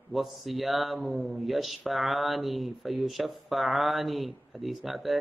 वसियाम यशफ़ानी फ़युशफ़ानी हदीस में आता है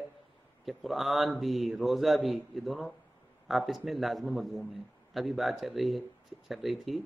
कि कुरान भी, रोज़ा भी, ये दोनों आप इसमें लाजम मजलूम है। अभी बात चल रही है, चल रही थी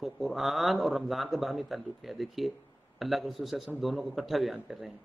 तो कुरान और रमज़ान का बाहमी ताल्लुक है। देखिए, अल्लाह के रसूल दोनों को इकट्ठा बयान कर रहे हैं।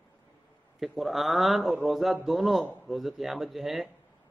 कि कुरान और रोज़ा दोनों रोज़ क़्यामत जो है,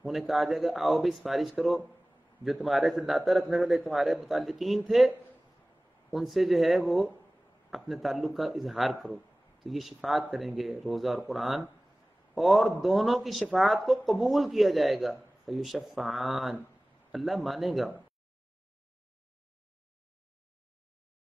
उन्हें कहा जाएगा, आओ भी सिफारिश करो, जो तुम्हारे से नाता रखने वाले, तुम्हारे मुतालिकीन थे, उनसे जो है वो अपने ताल्लुक का इजहार करो। तो ये शिफात करेंगे रोज़ा और कुरान और दोनों की शिफात को कबूल किया जाएगा। फयुशफ़ान अल्लाह मानेगा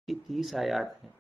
तीस आयात हैं।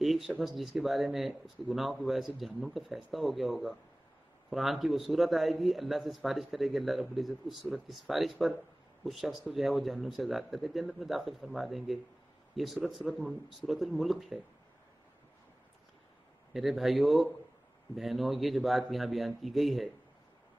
एक शख्स जिसके बारे में, उसके गुनाहों की वजह से जहन्नुम का फैसला हो गया होगा। कुरान की वो सूरत आएगी, अल्लाह से सिफारिश करेगी, अल्लाह रबुल्ज़त उस सूरत की सिफारिश पर उस शख्स को जो है वो जहनुम से आज़ाद करके जन्नत में दाखिल फरमा देंगे। ये सूरत सूरत सूरतुलमुल्क है। मेरे भाइयों, बहनों, ये जो बात यहाँ बयान की गई है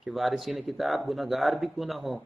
कि वारिसन किताब गुनागार भी क्यों ना हो,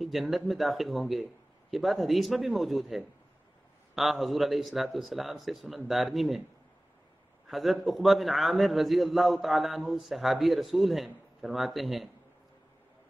ये जन्नत में दाखिल होंगे। ये बात हदीस में भी मौजूद है। हाँ हजूर सलाम से सुनन दारनी में हज़रत उकबा बिन आमिर रज़ी अल्लाह तु सहाबी रसूल हैं, फरमाते हैं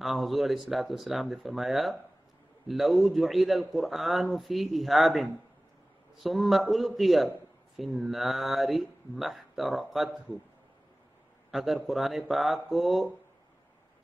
हाँ हजूर सलाम ने फरमाया, लऊ कुरान फ़ी इहाबिन, सुम्मा उल्किया फिन्नारी महतरकत अगर कुरान पाक को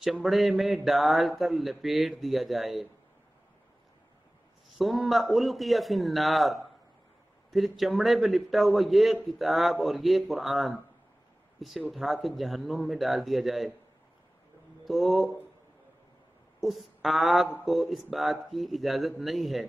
चमड़े में डालकर लपेट दिया जाए, सुम्मा उल्किया फिन्नार फिर चमड़े पे लिपटा हुआ ये किताब और ये कुरान, इसे उठा के जहन्नुम में डाल दिया जाए। तो उस आग को, इस बात की इजाज़त नहीं है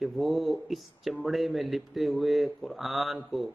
कि वो इस चमड़े में लिपटे हुए कुरान को,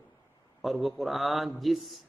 और वो कुरान जिस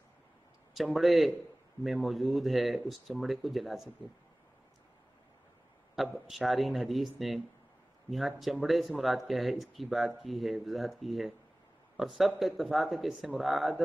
चमड़े में मौजूद है, उस चमड़े को जला सके। अब शारीन हदीस ने यहाँ चमड़े से मुराद क्या है? इसकी बात की है, वजाहत की है। और सबका इतफाक है कि इससे मुराद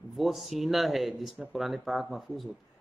वो सीना है जिसमें कुरान पाक महफूज होता है।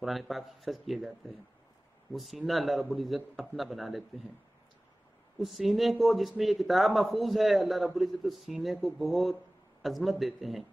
कुरान पाक हिफज किए जाते हैं। वो सीना अल्लाह रबुल्ज़त अपना बना लेते हैं। उस सीने को जिसमें ये किताब महफूज है, अल्लाह रबुल्ज़त उस सीने को बहुत अजमत देते हैं।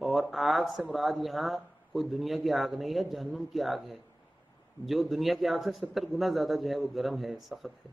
और आग से मुराद यहाँ कोई दुनिया की आग नहीं है, जहन्नुम की आग है। जो दुनिया की आग से सत्तर गुना ज़्यादा जो है वो गर्म है, सख्त है।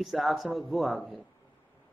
इस आग से मुराद वो आग है।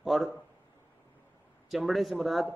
और चमड़े से मुराद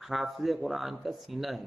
हाफिज कुरान का सीना है।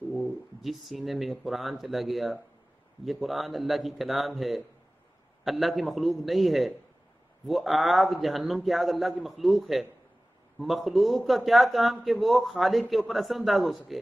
तो जिस सीने में कुरान चला गया, ये कुरान अल्लाह की कलाम है, अल्लाह की मखलूक नहीं है। वो आग, जहन्नुम की आग अल्लाह की मखलूक है। मखलूक का क्या काम कि वो खालिक के ऊपर असरअंदाज हो सके?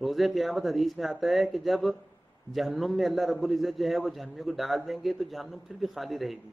रोज़े क़यामत हदीस में आता है कि जब जहन्नुम में अल्लाह रब्बुल इज़्ज़त जो है वो जहन्नुम को डाल देंगे तो जहन्नुम फिर भी खाली रहेगी।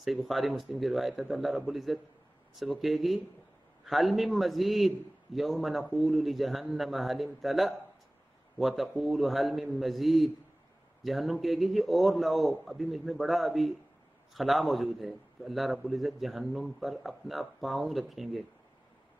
सही बुखारी मुस्लिम की रिवायत है तो अल्लाह रब्बुल इज़्ज़त से वो कहेगी हलमिम मजीद यौम नकूल जहन्नम हलिम तला व तकूल हलमिम मजीद। जहन्नुम कहेगी, जी, और लाओ, अभी मुझमें बड़ा अभी खला मौजूद है। तो अल्लाह रब्बुल इज़्ज़त जहन्नुम पर अपना पाँव रखेंगे,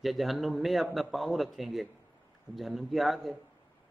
या जहन्नुम में अपना पाँव रखेंगे। जहन्नुम की आग है,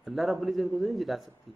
अल्लाह रब्बुल इज़्ज़त को नहीं जिला सकती।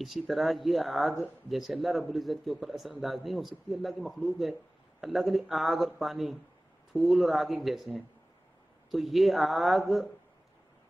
इसी तरह ये आग, जैसे अल्लाह रब्ज़त के ऊपर असरअंदाज नहीं हो सकती, अल्लाह की मखलूक है। अल्लाह के लिए आग और पानी, फूल और आग एक जैसे हैं। तो ये आग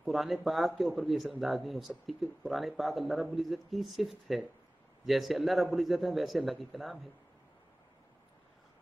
कुरान पाक के ऊपर भी असरअंदाज नहीं हो सकती, क्योंकि कुरान पाक अल्लाह रब्ज़त की सिफत है। जैसे अल्लाह रब्ज़त है, वैसे अल्लाह की कलाम है।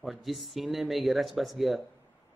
और जिस सीने में ये रच बस गया,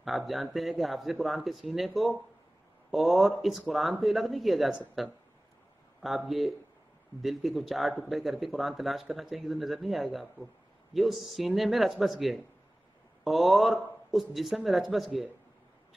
आप जानते हैं कि हाफिज कुरान के सीने को और इस कुरान को अलग नहीं किया जा सकता। आप ये दिल के कुछ चार टुकड़े करके कुरान तलाश करना चाहेंगे तो नज़र नहीं आएगा आपको। ये उस सीने में रच बस गए और उस जिसम में रच बस गए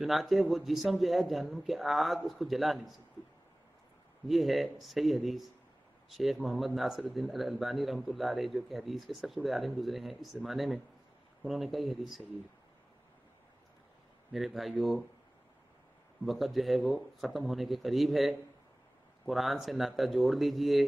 चुनाचे वो जिसम जो है जहनुम के आग उसको जला नहीं सकती। ये है सही हदीस। शेख मोहम्मद नासरुद्दीन अलबानी रहमत जो कि हदीस के सबसे बड़े आलिम गुजरे हैं इस ज़माने में, उन्होंने कहा हदीस सही है। मेरे भाइयों, वक़्त जो है वो ख़त्म होने के करीब है। कुरान से नाता जोड़ लीजिए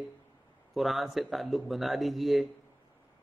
कुरान से ताल्लुक़ बना लीजिए।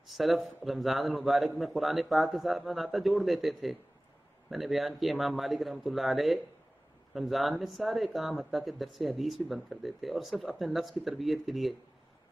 सलफ रमज़ान मुबारक में कुरान पाक के साथ नाता जोड़ लेते थे। मैंने बयान किया, इमाम मालिक रहमत रमज़ान में सारे काम हती के दरस हदीस भी बंद कर देते और सिर्फ़ अपने नफ्स की तरबियत के लिए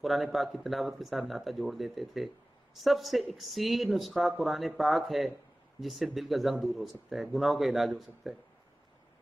कुरान पाक की तलावत के साथ नाता जोड़ देते थे। सबसे इकसीर नुस्खा कुरान पाक है, जिससे दिल का जंग दूर हो सकता है, गुनाहों का इलाज हो सकता है।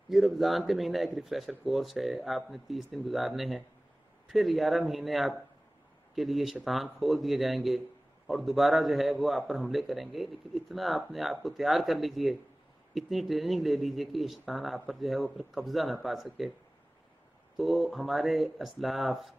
ये रमज़ान के महीना एक रिफ्रेशर कोर्स है, आपने तीस दिन गुजारने हैं, फिर ग्यारह महीने आप के लिए शैतान खोल दिए जाएँगे और दोबारा जो है वो आप पर हमले करेंगे। लेकिन इतना आपने आपको तैयार कर लीजिए, इतनी ट्रेनिंग ले लीजिए कि शैतान आप पर जो है वो फिर कब्जा ना पा सके। तो हमारे असलाफ,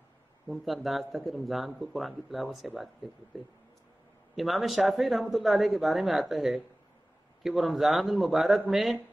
उनका अंदाज था कि रमज़ान को कुरान की तलावत से बात किया करते इमाम शाफी रहमत के बारे में आता है कि वो रमज़ान मुबारक में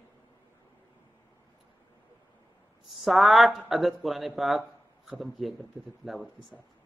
साठ अदद कुरान पाक ख़त्म किया करते थे तिलावत के साथ।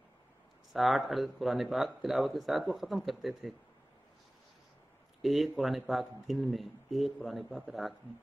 साठ अदद कुरान पाक तिलावत के साथ वो ख़त्म करते थे। एक कुरान पाक दिन में, एक कुरान पाक रात में।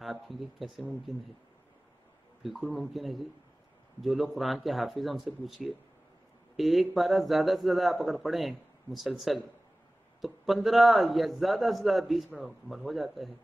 आप कहेंगे कैसे मुमकिन है? बिल्कुल मुमकिन है जी। जो लोग कुरान के हाफिज हैं, उनसे पूछिए। एक पारा ज़्यादा से ज़्यादा आप अगर पढ़ें मुसलसल तो पंद्रह या ज़्यादा से ज़्यादा बीस मिनट मुकम्मल हो जाता है।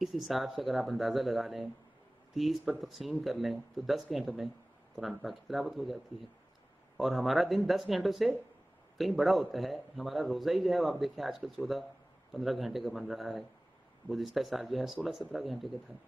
इस हिसाब से अगर आप अंदाज़ा लगा लें, तीस पर तकसीम कर लें तो दस घंटों में कुरान पाक की तलावत हो जाती है। और हमारा दिन दस घंटों से कहीं बड़ा होता है। हमारा रोज़ा ही जो है आप देखें, आजकल चौदह पंद्रह घंटे का बन रहा है। गुजशत साल जो है, सोलह सत्रह घंटे का था।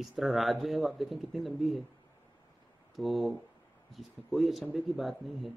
इस तरह रात जो है, वो आप देखें, कितनी लंबी है। तो इसमें कोई अचंभे की बात नहीं है।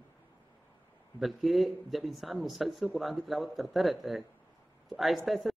बल्कि जब इंसान मुसलसल कुरान की तलावत करता रहता है तो आहिस्ता आहिस्ता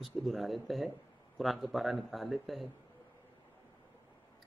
उसको दोहरा लेता है, कुरान का पारा निकाल लेता है।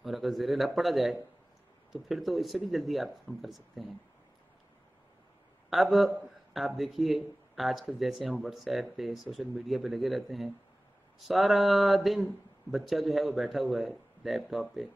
और अगर जेर लब पड़ा जाए तो फिर तो इससे भी जल्दी आप खत्म कर सकते हैं। अब आप देखिए, आजकल जैसे हम व्हाट्सएप पे सोशल मीडिया पे लगे रहते हैं, सारा दिन बच्चा जो है वो बैठा हुआ है लैपटॉप पे।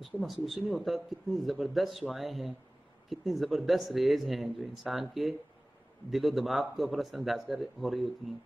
उसको महसूस ही नहीं होता कितनी ज़बरदस्त शुआएँ हैं, कितनी ज़बरदस्त रेज हैं जो इंसान के दिलो दिमाग के ऊपर असरअंदाज कर हो रही होती हैं।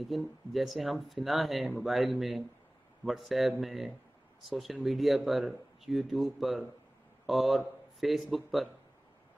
लेकिन जैसे हम फिना हैं मोबाइल में व्हाट्सएप में, सोशल मीडिया पर यूट्यूब पर और फेसबुक पर,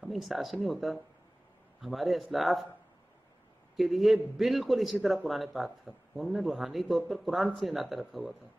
हमें एहसास नहीं होता। हमारे असलाफ के लिए बिल्कुल इसी तरह कुरान पाक था। उन्होंने रूहानी तौर पर कुरान से नाता रखा हुआ था।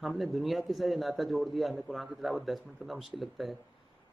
हमने दुनिया के साथ नाता जोड़ दिया। हमें कुरान की तलावत दस मिनट करना मुश्किल लगता है।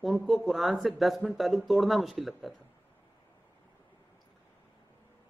उनको कुरान से दस मिनट ताल्लुक तोड़ना मुश्किल लगता था।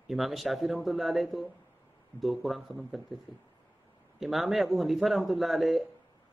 इमाम शाफी रहमत तो दो कुरान ख़त्म करते थे। इमाम अबू हनीफ़ा रहमत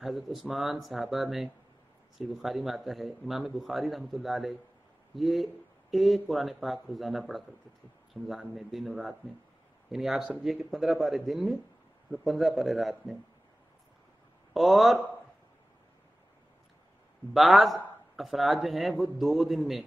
हज़रत उस्मान साहबा में श्री बुखारी में आता है, इमाम बुखारी रहमत ये एक कुरान पाक रोज़ाना पढ़ा करते थे, रमज़ान में, दिन और रात में। यानी आप समझिए कि पंद्रह पारे दिन में और पंद्रह पारे रात में। और बाज अफराज जो हैं, वो दो दिन में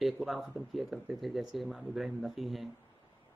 एक कुरान ख़त्म किया करते थे, जैसे इमाम इब्राहिम नफ़ी हैं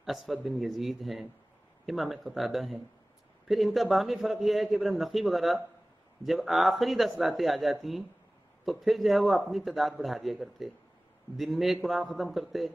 असफद बिन यजीद हैं इमाम कतादा हैं। फिर इनका बामी फ़र्क यह है कि इब्राहिम नकी वगैरह जब आखिरी दस रातें आ जाती तो फिर जो है वो अपनी तादाद बढ़ा दिया करते। दिन में एक कुरान ख़त्म करते,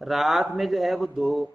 रात में जो है वो दो।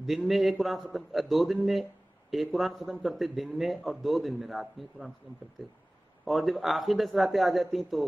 दिन में एक कुरान ख़त्म दो दिन में एक कुरान ख़त्म करते दिन में और दो दिन में रात में कुरान ख़त्म करते। और जब आखिरी दस रातें आ जाती तो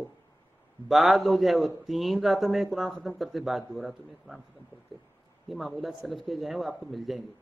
बाद लोग जो है वो तीन रातों में कुरान ख़त्म करते, बाद दो रातों में कुरान ख़त्म करते। ये मामूला सलफ के जो है वो आपको मिल जाएँगे।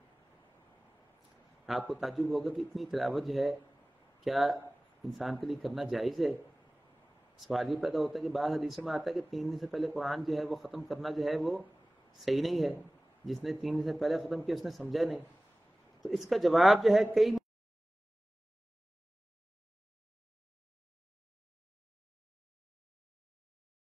आपको ताजुब होगा कि इतनी तलावत है, क्या इंसान के लिए करना जायज़ है? सवाल ये पैदा होता है कि बाद हदीसों में आता है कि तीन दिन से पहले कुरान जो है, वो ख़त्म करना जो है, वो सही नहीं है। जिसने तीन दिन से पहले ख़त्म किया, उसने समझा नहीं। तो इसका जवाब जो है, कई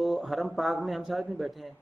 तो हरम पाक में हम साथ में बैठे हैं।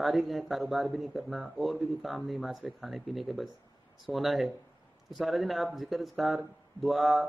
फारिग हैं कारोबार भी नहीं करना, और भी कोई काम नहीं माशरे खाने पीने के बस। सोना है। तो सारा दिन आप ज़िक्र इसकार दुआ,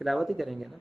तिलावत ही करेंगे ना।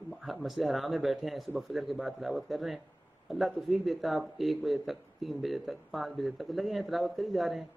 तो मसले हराम में बैठे हैं, सुबह फजर के बाद तिलावत कर रहे हैं। अल्लाह तोफ़ीक देता आप एक बजे तक, तीन बजे तक, पाँच बजे तक लगे हैं, तिलावत करी जा रहे हैं।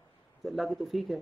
तो अल्लाह की तोफ़ीक है।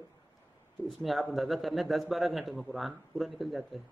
तो उसमें आप अंदाज़ा कर लें, दस बारह घंटे में कुरान पूरा निकल जाता है।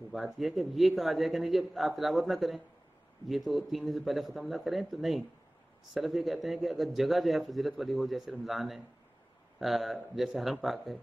तो बात यह है कि ये कहा जाए कि नहीं जब आप तिलावत ना करें। ये तो तीन दिन से पहले ख़त्म ना करें तो नहीं। सलफ ये कहते हैं कि अगर जगह जो है फजीलत वाली हो, जैसे रमज़ान है जैसे हरम पाक है,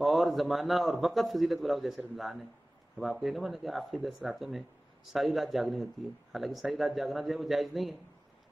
और ज़माना और वक़्त फजीलत वाला हो, जैसे रमज़ान है। अब आपको ये ना माना कि आखिरी दस रातों में सारी रात जागनी होती है। हालाँकि सारी रात जागना जो है वो जायज़ नहीं है।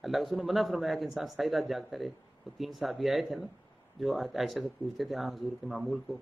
अल्लाह रसूल ने मना फरमाया कि इंसान सारी रात जागता रहे। तो तीन साहबी आए थे ना, जो आयशा से पूछते थे हाँ हजूर के मामूल को।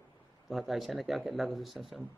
तो हत आयशा ने कहा कि अल्लाह रसूल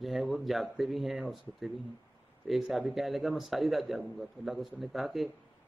जो है वो जागते भी हैं और सोते भी हैं। तो एक साहबी कहने लगा, मैं सारी रात जागूँगा। तो अल्लाह रसूल ने कहा कि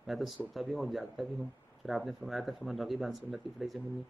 मैं तो सोता भी हूँ, जागता भी हूँ। फिर आपने फरमाया था, फमन रगीब सुन्नती फलाई से मुन्नी।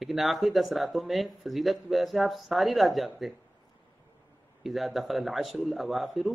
लेकिन आखिरी दस रातों में फजीलत की वजह से आप सारी रात जागते। इज़ा दखल अशरुल अवाखिर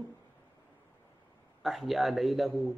अहिया लैलहु,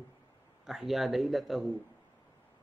अहिया लैलतहु,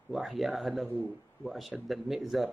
व अहिया अहलहु, व अशद्दल मिज़र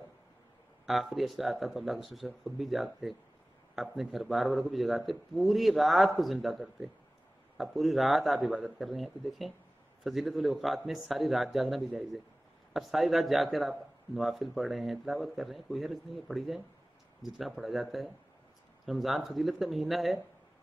आखिरी अशर आता तो अल्लाह के खुद भी जागते, अपने घर बार वालों को भी जगाते, पूरी रात को ज़िंदा करते। अब पूरी रात आप इबादत कर रहे हैं। तो देखें फजीलत में सारी रात जागना भी जायज़ है। अब सारी रात जाकर आप नवाफिल पढ़ रहे हैं, तलावत कर रहे हैं, कोई हर्ज नहीं है, पढ़ी जाए, जितना पढ़ा जाता है। रमज़ान फजीलत का महीना है,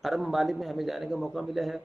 अरब ममालिक में हमें जाने का मौका मिला है।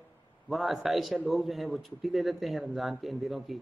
वहाँ आसाइश लोग जो हैं वो छुट्टी ले लेते हैं रमज़ान के इन दिनों की।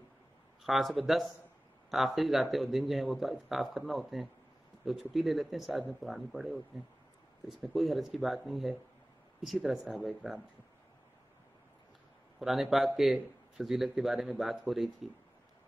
ख़ास दस आखिरी रातें और दिन जो हैं वो तो इतकाफ़ करना होते हैं। लोग छुट्टी ले लेते हैं साथ में पुरानी पढ़े होते हैं। तो इसमें कोई हरज की बात नहीं है। इसी तरह साहब इक्राम थे। कुरान पाक के फजीलत के बारे में बात हो रही थी।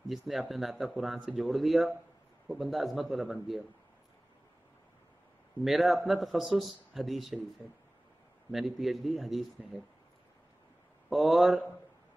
जिसने अपने नाता कुरान से जोड़ लिया, वो बंदा अजमत वाला बन गया। मेरा अपना तखसस हदीस शरीफ है। मेरी पीएचडी हदीस में है। और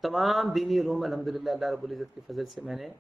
तमाम दीनी रूम अलहमदिल्ला रबुल्ज़त के फजल से मैंने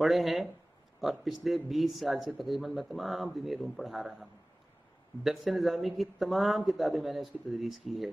पढ़े हैं और पिछले 20 साल से तकरीबन मैं तमाम दीनी रूम पढ़ा रहा हूँ। दरस निज़ामी की तमाम किताबें मैंने उसकी तदरीस की है।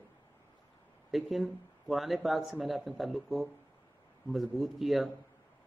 लेकिन कुरान पाक से मैंने अपने ताल्लुक़ को मज़बूत किया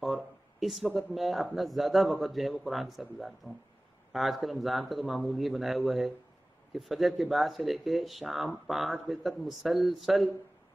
और इस वक्त मैं अपना ज़्यादा वक्त जो है वो कुरान के साथ गुजारता हूँ। आज का रमज़ान का तो मामूल ये बनाया हुआ है कि फजर के बाद से लेके शाम पाँच बजे तक मुसलसल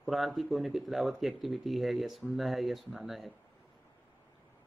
कुरान की कोई ना कोई तिलावत की एक्टिविटी है, या सुनना है, या सुनाना है।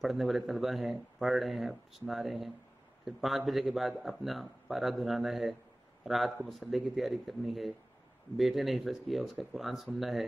पढ़ने वाले तलबा हैं, पढ़ रहे हैं, सुना रहे हैं। फिर पाँच बजे के बाद अपना पारा धुनाना है, रात को मसल्ले की तैयारी करनी है, बेटे ने हिफ्ज किया, उसका कुरान सुनना है।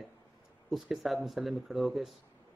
उसके साथ मसल्ले में खड़े होकर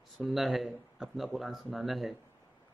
सुनना है, अपना कुरान सुनाना है,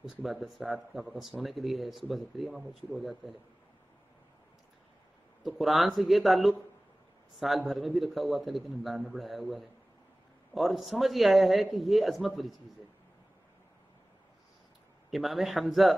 उसके बाद दस रात का वक्त सोने के लिए है, सुबह से फिर मामूल शुरू हो जाता है। तो कुरान से ये ताल्लुक साल भर में भी रखा हुआ था, लेकिन रमज़ान में बढ़ाया हुआ है। और समझ ही आया है कि ये अजमत वाली चीज़ है। इमाम हमज़ा,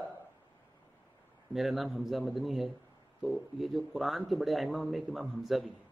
मेरा नाम हमज़ा मदनी है तो ये जो कुरान के बड़े आइमा में एक इमाम हमज़ा भी है।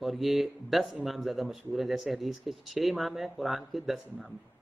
और ये दस इमाम ज़्यादा मशहूर हैं, जैसे हदीस के छः इमाम हैं, कुरान के दस इमाम हैं।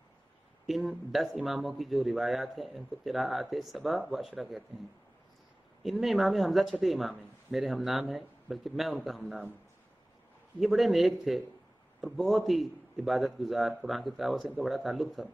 इन दस इमामों की जो रिवायात हैं, इनको किरात सबा व अशरा कहते हैं। इनमें इमाम हमजा छठे इमाम हैं, मेरे हम नाम हैं, बल्कि मैं उनका हम नाम हूँ। ये बड़े नेक थे और बहुत ही इबादत गुजार, कुरान की तलावत से इनका बड़ा ताल्लुक था।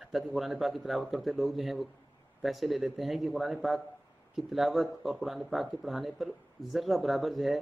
हती कि कुरान पाक की तलावत करते लोग जो हैं, वो पैसे ले लेते हैं कि कुरान पाक की तलावत और कुरान पाक के पढ़ाने पर ज़र्रा बराबर जो है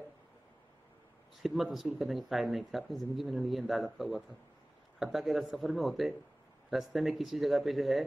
खिदमत वसूल करने के कायल नहीं थे। अपनी ज़िंदगी में उन्होंने ये अंदाज़ रखा हुआ था। हती कि अगर सफ़र में होते, रास्ते में किसी जगह पे जो है,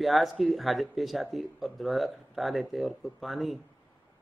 प्याज की हाजत पेश आती और दरवाज़ा खटखटा लेते और कोई पानी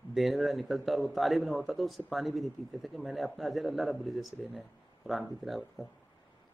देने वाला निकलता और वो तालिब ना होता तो उससे पानी भी नहीं पीते थे कि मैंने अपना अजर अल्लाह रबुल्ज़त से लेना है, कुरान की तिलावत का।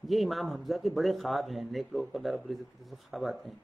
ये इमाम हमजा के बड़े ख्वाब हैं, नेक लोगों को अल्लाह रबुल्ज़त की तरफ़ ख्वाब आते हैं।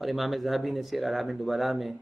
और इमाम जहाबी ने शेर आराम दुबारा में,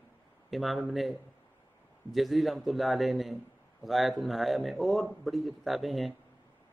इमाम ने जजरी रमत ने गायतुलनहाया में और बड़ी जो किताबें हैं,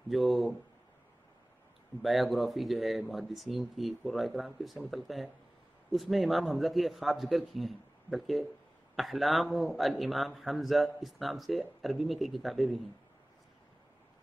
जो बायोग्राफी जो है मुहदसिन की कुरान की, उससे मुतल हैं। उसमें इमाम हमज़ा के ख्वाब ज़िक्र किए हैं, बल्कि अहलाम इमाम हमज़ा इस नाम से अरबी में कई किताबें भी हैं।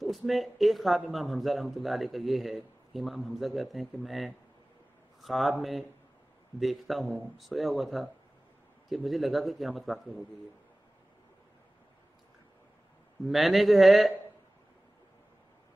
तो उसमें एक ख्वाब इमाम हमज़ा रहमत का ये है कि इमाम हमज़ा कहते हैं कि मैं ख्वाब में देखता हूँ, सोया हुआ था कि मुझे लगा कि क़्यामत वाक़ हो गई है। मैंने जो है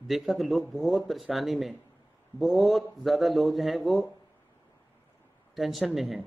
देखा कि लोग बहुत परेशानी में, बहुत ज़्यादा लोग जो हैं वो टेंशन में हैं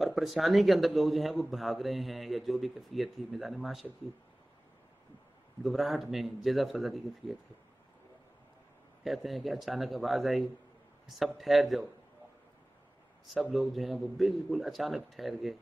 और परेशानी के अंदर लोग जो हैं वो भाग रहे हैं या जो भी कैफियत थी मैदान माशर की, घबराहट में, जजा फजा की कैफियत है। कहते हैं कि अचानक आवाज़ आई सब ठहर जाओ। सब लोग जो हैं वो बिल्कुल अचानक ठहर गए।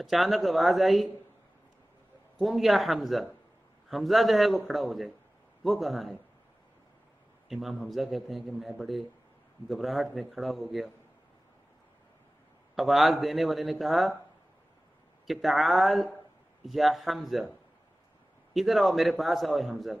अचानक आवाज़ आई कुम या हमजा? हमजा जो है वो खड़ा हो जाए। वो कहाँ है? इमाम हमजा कहते हैं कि मैं बड़े घबराहट में खड़ा हो गया। आवाज़ देने वाले ने कहा कि ताल या हमजा। इधर आओ, मेरे पास आओ हमजा।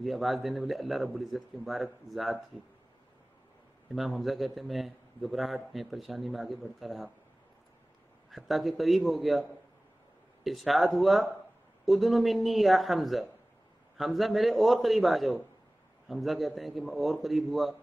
ये आवाज़ देने वाले, अल्लाह रब्बुल इज़्ज़त की मुबारक ज़ात थी इमाम हमजा कहते हैं, मैं घबराहट में, परेशानी में आगे बढ़ता रहा। हती के करीब हो गया। इरशाद हुआ, उदन मिन्नी या हमजा। हमजा मेरे और करीब आ जाओ। हमजा कहते हैं कि मैं और करीब हुआ।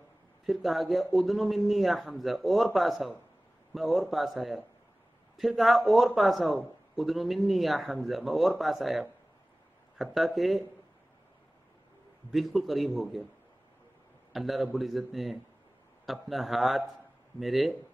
फिर कहा गया, उदन मिन्नी या हमजा, और पास आओ। मैं और पास आया। फिर कहा, और पास आओ। उदन मिन्नी या हमजा, मैं और पास आया। हती के बिल्कुल करीब हो गया। अल्लाह रब्बुल इज़्ज़त ने अपना हाथ मेरे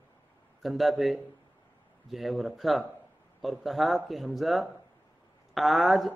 कंधा पे जो है वो रखा। और कहा कि हमज़ा, आज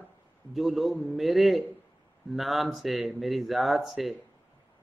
जो लोग मेरे नाम से, मेरी ज़ात से,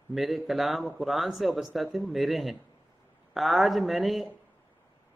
मेरे कलाम और कुरान से वाबस्ता थे, वो मेरे हैं। आज मैंने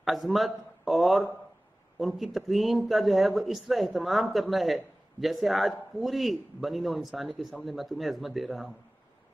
अजमत और उनकी तकरीम का जो है, वो इस तरह अहतमाम करना है, जैसे आज पूरी बनी नो इंसानी के सामने मैं तुम्हें अजमत दे रहा हूँ।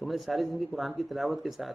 तुमने सारी ज़िंदगी कुरान की तलावत के साथ,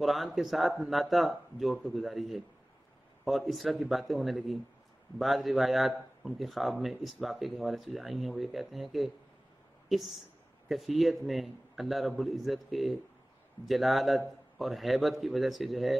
कुरान के साथ नाता जोड़ कर गुजारी है, और इस तरह की बातें होने लगी। बाद रिवायात उनके ख्वाब में इस वाक़े के हवाले से आई हैं, वो ये कहते हैं कि इस कैफियत में अल्लाह रब्बुल इज़्ज़त के जलालत और हैबत की वजह से जो है,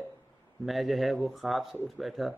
मैं जो है वो ख्वाब से उठ बैठा,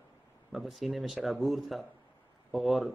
मैं पसीने में शराबूर था और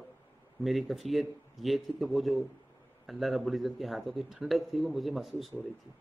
मेरी कैफियत ये थी कि वो जो अल्लाह रब्बुल इज़्ज़त के हाथों की ठंडक थी, वो मुझे महसूस हो रही थी।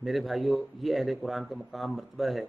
मेरे भाइयों, ये अहल कुरान का मकाम मरतबा है।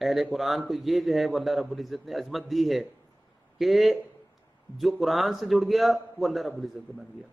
अहल कुरान को ये जो है वो अल्लाह रब्बुल इज़्ज़त ने अजमत दी है कि जो कुरान से जुड़ गया, वो अल्लाह रब्बुल इज़्ज़त बन गया।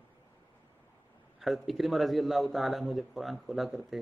हज़रत इक्रमा रज़ी अल्लाह तु जब कुरान खोला करते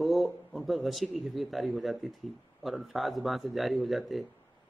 तो उन पर गशी की कैफियत तारी हो जाती थी और अल्फाज ज़ुबान से जारी हो जाते,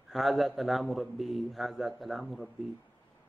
हाजा कलाम रब्बी, हाजा कलाम रब्बी,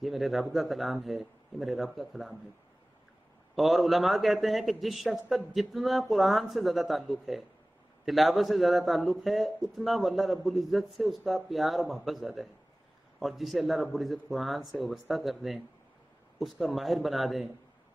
ये मेरे रब का कलाम है, ये मेरे रब का कलाम है। और उलमा कहते हैं कि जिस शख्स का जितना कुरान से ज़्यादा ताल्लुक है, तिलावत से ज़्यादा ताल्लुक है, उतना वल्ला रब्बुल इज़्ज़त से उसका प्यार और मोहब्बत ज़्यादा है। और जिसे अल्लाह रब्बुल इज़्ज़त कुरान से वाबस्ता कर दें, उसका माहिर बना दें।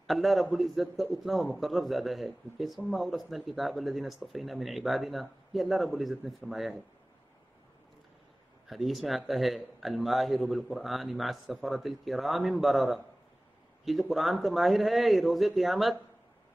अल्लाह रब्बुल इज़्ज़त का उतना वो मुकर्रब ज़्यादा है, क्योंकि सुम्मा और रसन किताब अल्लाजीना मिन इबादिना, ये अल्लाह रब्बुल इज़्ज़त ने फरमाया है। हदीस में आता है अलमाहिरकुरान सफ़रतराम बररा। ये जो कुरान का माहिर है, ये रोज़ क़ियामत,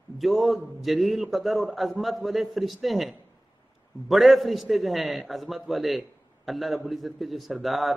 जो जलील कदर और अजमत वाले फरिश्ते हैं, बड़े फरिश्ते जो हैं, अजमत वाले, अल्लाह रब्बुल इज़्ज़त के जो सरदार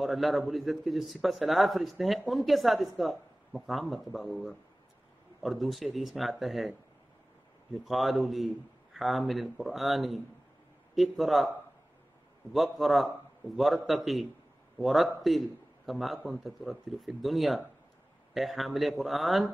और अल्लाह रब्बुल इज़्ज़त के जो सिपा सलार फरिश्ते हैं, उनके साथ इसका मुकाम मतबा होगा। और दूसरे हदीस में आता है, युकाली हामिल कुरानी इकरा वक़रा वरतकी वरतिल कमा कुन तुरतिल दुनिया। ए हामिल कुरान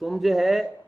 तुम जो है,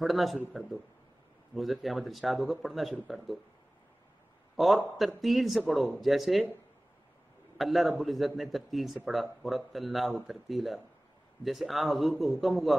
पढ़ना शुरू कर दो। रोज़ क़यामत इरशाद होगा, पढ़ना शुरू कर दो। और तरतील से पढ़ो, जैसे अल्लाह रब्बुल इज़्ज़त ने तरतील से पढ़ा वरतल्लाहु तरतीला। जैसे आ हजूर को हुक्म हुआ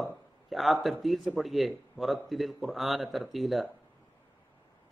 कि आप तरतील से पढ़िए वरतिल कुरान तरतीला।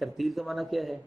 तरतील का माना क्या है?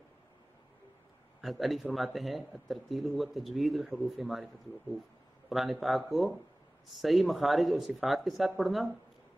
अली फरमाते हैं तरतील हुआ तजवीद हरूफ मारिफतूफ़ कुरान पाक को सही मखारिज और सिफात के साथ पढ़ना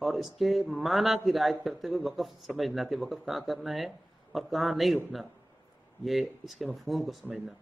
और इसके माना की रायत करते हुए वक़फ़ समझना कि वक़फ़ कहाँ करना है और कहाँ नहीं रुकना। ये इसके मफहूम को समझना।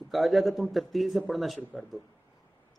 तो कहा जाएगा तुम तरतील से पढ़ना शुरू कर दो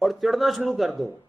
और चढ़ना शुरू कर दो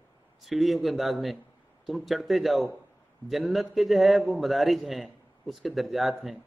सीढ़ियों के अंदाज में। तुम चढ़ते जाओ। जन्नत के जो है, वो मदारिज हैं, उसके दर्जात हैं।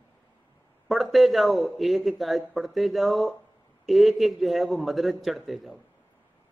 पढ़ते जाओ, एक एक आयत पढ़ते जाओ, एक एक जो है, वो मदरज चढ़ते जाओ।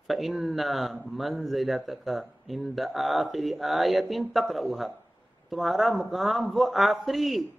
फ़िन्ना मंजिला तक इन द आखिरी आयतिन तक तुम्हारा मुकाम वो आखिरी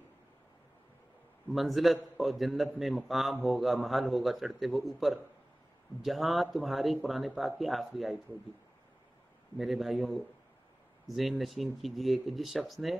मंजिलत और जन्नत में मुकाम होगा, महल होगा चढ़ते वो ऊपर, जहाँ तुम्हारी कुरान पाक की आखिरी आयत होगी। मेरे भाइयों, जेन नशीन कीजिए कि जिस शख्स ने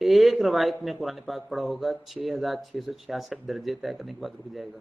एक रवायत में कुरान पाक पढ़ा होगा छः हज़ार छः सौ छियासठ दर्जे तय करने के बाद रुक जाएगा।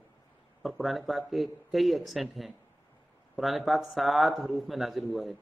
और कुरान पाक के कई एक्सेंट हैं। कुरान पाक सात हरूफ में नाजिल हुआ है।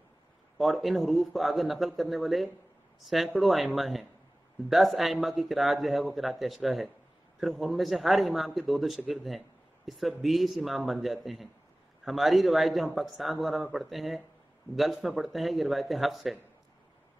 और इन हरूफ को आगे नकल करने वाले सैकड़ों आयमा हैं। दस आयमा की किरात जो है, वो किरात अशरा है। फिर उनमें से हर इमाम के दो दो शगिर्द हैं। इस तरह बीस इमाम बन जाते हैं। हमारी रवायत जो हम पाकिस्तान वगैरह में पढ़ते हैं, गल्फ में पढ़ते हैं, ये रवायत हफ्स है।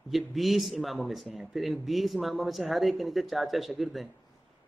ये बीस इमामों में से हैं। फिर इन बीस इमामों में से हर एक के नीचे चार चार शगिर्द हैं।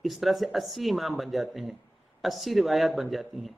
इस तरह से अस्सी इमाम बन जाते हैं। अस्सी रिवायात बन जाती हैं।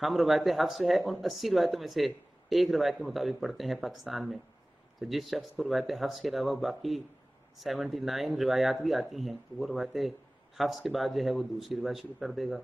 हम रवायत हफ्स है, उन अस्सी रवायतों में से एक रवायत के मुताबिक पढ़ते हैं पाकिस्तान में। तो जिस शख्स को रवायत हफ्स के अलावा बाकी सेवेंटी नाइन रिवायात भी आती हैं तो वो रवायत हफ्स के बाद जो है वो दूसरी रिवायत शुरू कर देगा।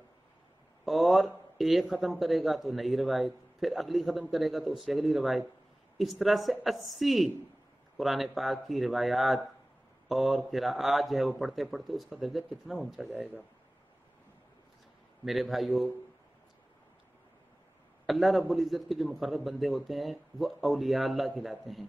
और एक ख़त्म करेगा तो नई रवायत, फिर अगली ख़त्म करेगा तो उससे अगली रवायत। इस तरह से अस्सी कुरान पाक की रिवायात और फिर आज जो है वो पढ़ते पढ़ते उसका दर्जा कितना ऊँचा जाएगा। मेरे भाइयों, अल्लाह रब्बुल इज़्ज़त के जो मुकर्रब बंदे होते हैं, वो अलिया अल्लाह कहलाते हैं।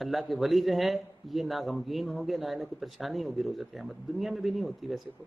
अल्लाह के वली जो हैं, ये ना गमगीन होंगे, ना इन्हें कोई परेशानी होगी रोज़ क़यामत। दुनिया में भी नहीं होती वैसे तो।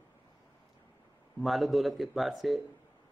मालो दौलत के अतबार से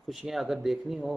खुशियाँ अगर देखनी हो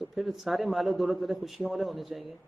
तो फिर सारे मालो दौलत वाले खुशियों वाले होने चाहिए।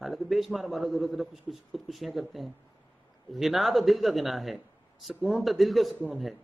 हालाँकि बेशुमार मालो दौलत वाले खुश खुद खुशियाँ करते हैं। गिना तो दिल का गिना है, सुकून तो दिल का सुकून है,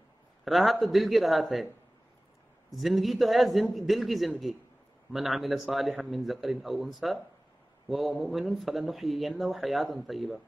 राहत तो दिल की राहत है। ज़िंदगी तो है दिल की ज़िंदगी। मन आमिल मिन ज़करिन अव उनसा व मुमिन फलनुहयिन्नहु हयातन तय्यबा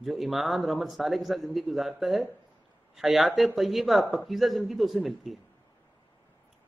जो ईमान रमल साले के साथ ज़िंदगी गुजारता है, हयात तय्यबा, पकीज़ा ज़िंदगी तो उसे मिलती है।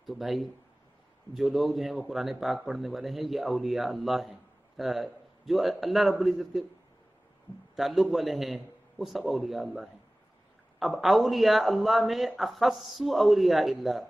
तो भाई, जो लोग जो हैं वो कुरान पाक पढ़ने वाले हैं, ये अलिया अल्लाह हैं। जो अल्लाह रब्बुल इज़्ज़त के ताल्लुक वाले हैं, वो सब अलिया अल्लाह हैं। अब अलिया अल्लाह में अखस्सु अलिया अल्लाह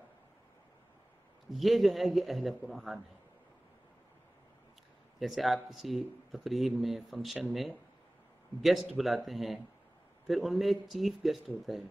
ये जो है, ये अहल कुरान है। जैसे आप किसी तकरीब में फ़ंक्शन में गेस्ट बुलाते हैं, फिर उनमें एक चीफ गेस्ट होता है।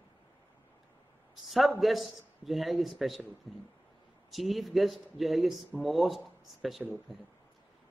सब गेस्ट जो है ये स्पेशल होते हैं। चीफ गेस्ट जो है ये मोस्ट स्पेशल होता है।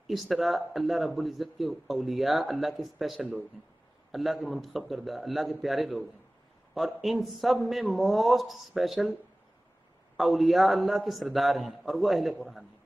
इस तरह अल्लाह रब्बुल इज़्ज़त के अलिया अल्लाह के स्पेशल लोग हैं। अल्लाह के मंतखब करदा, अल्लाह के प्यारे लोग हैं। और इन सब में मोस्ट स्पेशल अलिया अल्लाह के सरदार हैं और वो अहल कुरान है।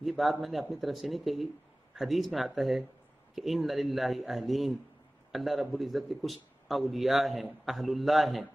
ये बात मैंने अपनी तरफ़ से नहीं कही। हदीस में आता है कि इन अहलीन, अल्लाह रब्बुल इज़्ज़त के कुछ अलिया हैं, अहलुल्लाह हैं।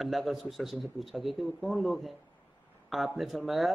अल्लाह का रसूल से पूछा गया कि वो कौन लोग हैं? आपने फरमाया,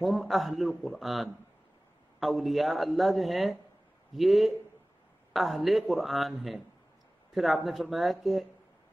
हम अहलुल कुरान अलिया अल्लाह जो हैं, ये अहले कुरान हैं। फिर आपने फरमाया कि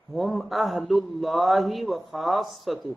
हम अहलुल्लाहि व खासतु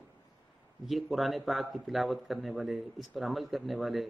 ये कुरान पाक की तिलावत करने वाले, इस पर अमल करने वाले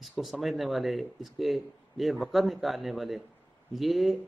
इसको समझने वाले, इसके लिए वक़्त निकालने वाले, ये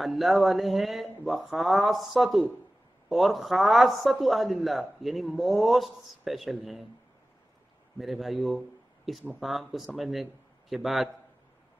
अल्लाह वाले हैं, व खासतु, और ख़ासत अहल्ला यानी मोस्ट स्पेशल हैं। मेरे भाइयों, इस मुकाम को समझने के बाद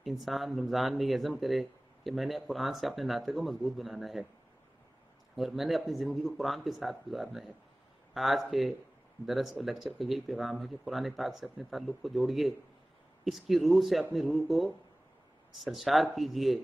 इंसान रमज़ान में यज़म करे कि मैंने कुरान से अपने नाते को मज़बूत बनाना है, और मैंने अपनी ज़िंदगी को कुरान के साथ गुजारना है। आज के दरस और लेक्चर का यही पैगाम है कि कुरान पाक से अपने ताल्लुक़ को जोड़िए इसकी रूह से अपनी रूह को सरशार कीजिए।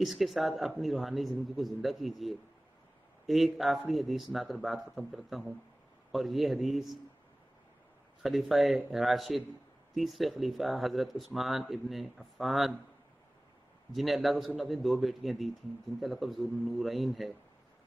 इसके साथ अपनी रूहानी ज़िंदगी को ज़िंदा कीजिए। एक आखिरी हदीस सुनाकर बात ख़त्म करता हूँ, और ये हदीस खलीफा राशिद, तीसरे खलीफा हज़रत उस्मान इबन अफ़ान, जिन्हें अल्लाह के ने अपनी दो बेटियाँ दी थी, जिनका लकब नूरइन है।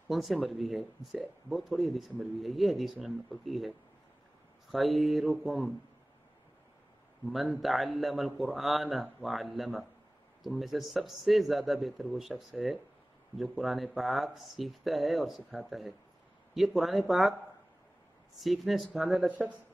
उनसे मरवी है उनसे बहुत थोड़ी हदीस मरवी है। ये हदीस उन्होंने नकल की है। खैरुकुम। मन तल्लम क़ुरान तुम में से सबसे ज़्यादा बेहतर वो शख्स है जो कुरान पाक सीखता है और सिखाता है। ये कुरान पाक सीखने सिखाने वाला शख्स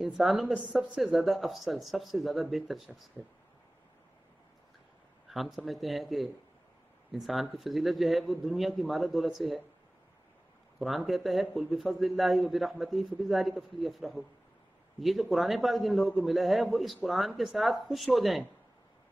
इंसानों में सबसे ज़्यादा अफसल, सबसे ज़्यादा बेहतर शख्स है। हम समझते हैं कि इंसान की फजीलत जो है वो दुनिया की मालत दौलत से है। कुरान कहता है, कुल बिफजल्लाहमती फ़बिज़ाली अफराह ये जो कुरान पाक जिन लोगों को मिला है, वो इस कुरान के साथ खुश हो जाएँ।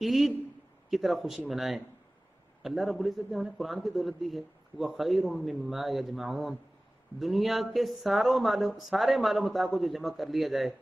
ईद की तरह खुशी मनाएँ। अल्लाह रबुल्ज़त ने उन्हें कुरान की दौलत दी है। वह खैरमा यजमाउन दुनिया के सारों मालूम सारे मालूम को जो जमा कर लिया जाए,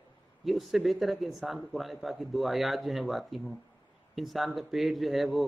ये उससे बेहतर है कि इंसान को कुरान पाक की दो आयात जो हैं वो आती हों। इंसान का पेट जो है वो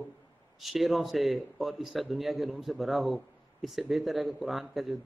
शेरों से और इस तरह दुनिया के रूम से भरा हो। इससे बेहतर है कि कुरान का जो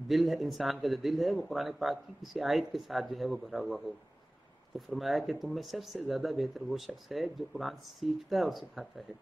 दिल है, इंसान का जो दिल है, वो कुरान पाक की किसी आयत के साथ जो है वो भरा हुआ हो। तो फरमाया कि तुम में सबसे ज़्यादा बेहतर वो शख्स है जो कुरान सीखता है और सिखाता है।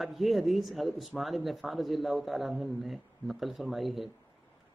अब ये हदीस हज़रत उस्मान इबन फ़ान रज़ी अल्लाह ने नकल फरमाई है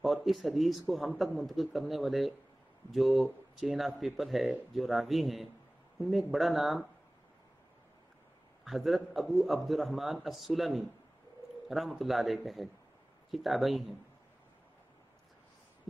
और इस हदीस को हम तक मुंतकिल करने वाले जो चेन ऑफ़ पीपल है, जो रावी हैं, उनमें एक बड़ा नाम हज़रत अबू अब्दुलरहमान असलमी रहमत का है, कि ताबई हैं।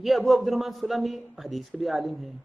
ये अबू अब्दुलरहमान सुलमी हदीस के भी आलिम हैं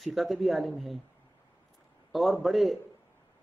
फ़िका के भी आलिम हैं, और बड़े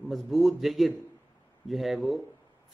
मज़बूत जयद जो है वो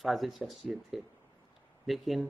फाजिल शख्सियत थे। लेकिन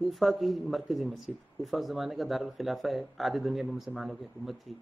कोफा की मरकज़ी मस्जिद, कोफा ज़माने का दारुल खिलाफा है, आधी दुनिया में मुसलमानों की हुकूमत थी,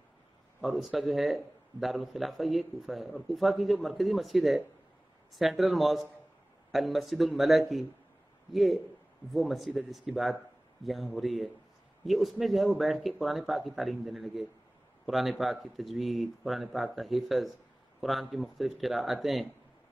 और उसका जो है दारुल खिलाफा ये कोफा है। और कोफा की जो मरकज़ी मस्जिद है, सेंट्रल मॉस्क, अल मस्जिद की ये वो मस्जिद है जिसकी बात यहाँ हो रही है। ये उसमें जो है वो बैठ के कुरान पाक की तालीम देने लगे। कुरान पाक की तजवीद, कुरान पाक का हिफज, कुरान की मुख्तलिफ़ किरातें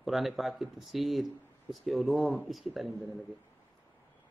कुरान पाक की तफसीर, उसके ूम इसकी तालीम देने लगे।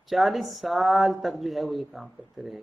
चालीस साल तक जो है वो ये काम करते रहे।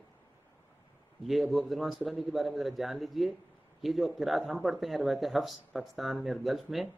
ये अबू अब्दुलमान सुलमी के बारे में ज़रा जान लीजिए ये जो किरात हम पढ़ते हैं, रवायत हफ्स पाकिस्तान में और गल्फ में,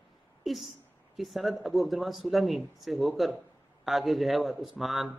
इसकी सनद अबू अब्दुलमान सुलमी से होकर आगे जो है वह उस्मान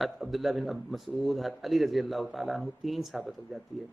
हत अब्दुल्ला बिन अब मसूद, हत अली रज़ी अल्लाह तीन साबित हो जाती है।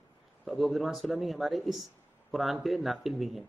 तो अबू अब्दुलमान सुलमी हमारे इस कुरान के नाकिल भी हैं।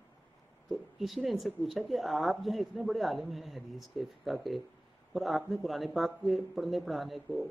तो किसी ने इनसे पूछा कि आप जो है इतने बड़े आलिम हैं हदीस के, फ़िका के, और आपने कुरान पाक के पढ़ने पढ़ाने को,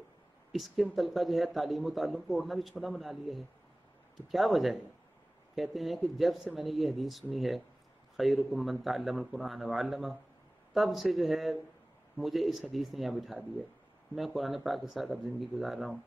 इसके मुतल जो है तालीम तालुम को उड़ना भी छोड़ा बना लिए है। तो क्या वजह है? कहते हैं कि जब से मैंने ये हदीस सुनी है खैरकुमन तालमकुरान वालमा तब से जो है मुझे इस हदीस ने यहाँ बिठा दिया मैं कुरान पाक के साथ अब ज़िंदगी गुजार रहा हूँ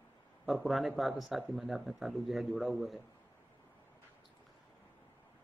और कुरान पाक के साथ ही मैंने अपना ताल्लुक जो है जोड़ा हुआ है।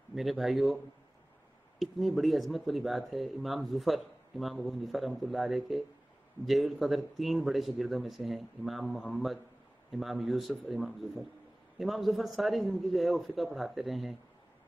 मेरे भाइयों, इतनी बड़ी अजमत वाली बात है। इमाम जुफ़र, इमाम अबू हनीफ़ा रहमत के जैल कदर तीन बड़े शगिर्दों में से हैं। इमाम मोहम्मद, इमाम यूसुफ और इमाम जुफ़र। इमाम जुफ़र सारी ज़िंदगी जो है वो फ़िका पढ़ाते रहे हैं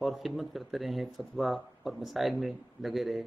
और ख़िदमत करते रहे हैं, फतवा और मसाइल में लगे रहे।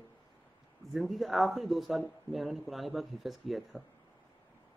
ज़िंदगी के आखिरी दो साल में उन्होंने कुरान पाक हिफज किया था।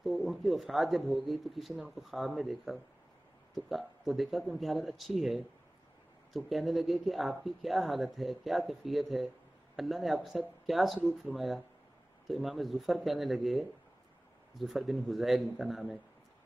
तो उनकी वफात जब हो गई तो किसी ने उनको ख्वाब में देखा तो तो देखा कि उनकी हालत अच्छी है। तो कहने लगे कि आपकी क्या हालत है, क्या कैफियत है? अल्लाह ने आपके साथ क्या सलूक फरमाया? तो इमाम ज़ुफ़र कहने लगे, ज़ुफ़र बिन हुजैल इनका नाम है,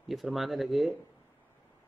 ये फरमाने लगे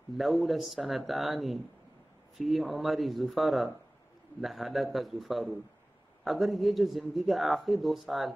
लऊलसनतानी फ़ी उमर ज़ुफ़र लहला का ज़ुफ़र। अगर ये जो ज़िंदगी के आखिरी दो साल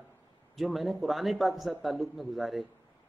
जो मैंने कुरान पाक के साथ ताल्लुक़ में गुजारे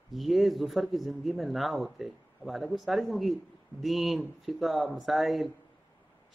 ये जुफर की ज़िंदगी में ना होते। अब हालाँकि सारी ज़िंदगी दीन फ़िका मसाइल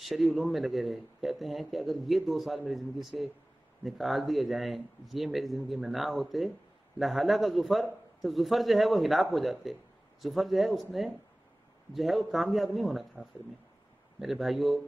शरी में लगे रहे। कहते हैं कि अगर ये दो साल मेरी ज़िंदगी से निकाल दिए जाएँ, ये मेरी ज़िंदगी में ना होते लहाला का जुफर तो जुफर जो है वो हिलाक हो जाते। जुफर जो है उसने, जो है वो कामयाब नहीं होना था आखिर में। मेरे भाइयों,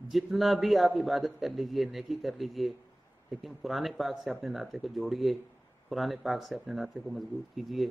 जितना भी आप इबादत कर लीजिए, नेकी कर लीजिए, लेकिन पुराने पाक से अपने नाते को जोड़िए, पुराने पाक से अपने नाते को मज़बूत कीजिए।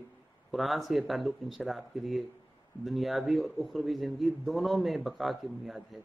कुरान से ताल्लुक़ इन आपके लिए दुनियावी और उखरवी ज़िंदगी दोनों में बका की बुनियाद है।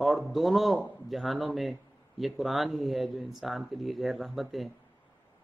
और दोनों जहानों में ये कुरान ही है जो इंसान के लिए जो है रहमतें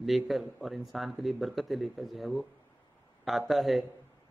लेकर और इंसान के लिए बरकतें लेकर जो है वो आता है।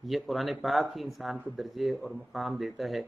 ये कुरान पाक ही इंसान को दर्जे और मुकाम देता है।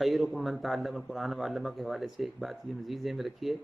खैर मन तालम कुरान वालमा के हवाले से एक बात ये मजीद में रखिए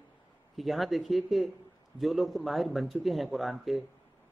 कि यहाँ देखिए कि जो लोग तो माहिर बन चुके हैं कुरान के,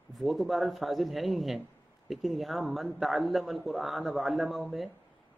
वो तो बहरहाल फाजिल हैं ही हैं। लेकिन यहाँ मन ताल्लम कुरान वालमा में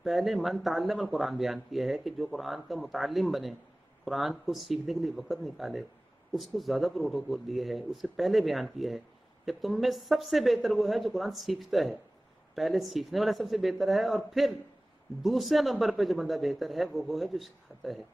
पहले मन ताल्लम कुरान बयान किया है कि जो कुरान का मुतालिम बने, कुरान को सीखने के लिए वक़्त निकाले, उसको ज़्यादा प्रोटोकॉल दिए है उससे पहले बयान किया है कि तुम में सबसे बेहतर वो है जो कुरान सीखता है। पहले सीखने वाला सबसे बेहतर है और फिर दूसरे नंबर पर जो बंदा बेहतर है, वो वो है जो सिखाता है।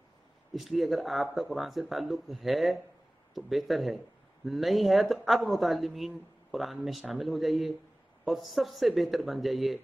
इसलिए अगर आपका कुरान से ताल्लुक है तो बेहतर है। नहीं है तो अब मुतालमीन कुरान में शामिल हो जाइए। और सबसे बेहतर बन जाइए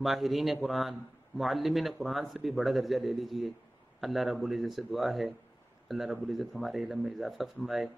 माहरीन कुरान मालमिन कुरान से भी बड़ा दर्जा ले लीजिए। अल्लाह रब्ज़त से दुआ है। अल्लाह रब्ज़त हमारे इलम में इजाफ़ा फरमाए।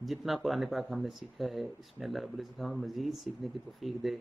जितना कुरान पाक हमने सीखा है, इसमें अल्लाह रब्ज़त हमें मज़ीद सीखने की तोफ़ी दे।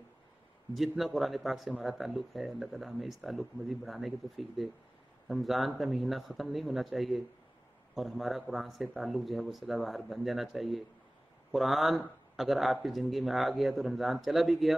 जितना कुरान पाक से हमारा ताल्लुक़ है, अल्लाह ताला हमें इस ताल्लुक़ को मज़ीद बढ़ाने की तोफ़ी दे। रमज़ान का महीना ख़त्म नहीं होना चाहिए और हमारा कुरान से ताल्लुक़ जो है वो सदाबहार बन जाना चाहिए। कुरान अगर आपकी ज़िंदगी में आ गया तो रमज़ान चला भी गया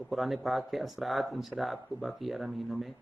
तो कुरान पाक के असरात इन आपको बाकी ग्यारह महीनों में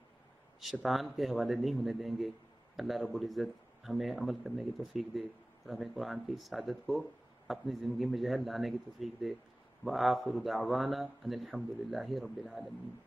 शैतान के हवाले नहीं होने देंगे। अल्लाह रब्ज़त हमें अमल करने की तोफ़ी दे और हमें कुरान की सादत को अपनी ज़िंदगी में जो है लाने की तोफ़ी दे। व आखिर दावाना अनिलहमदिल्ला रबालमीन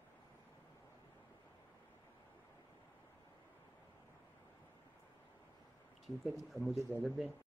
ठीक है जी, अब मुझे इजाज़त दें।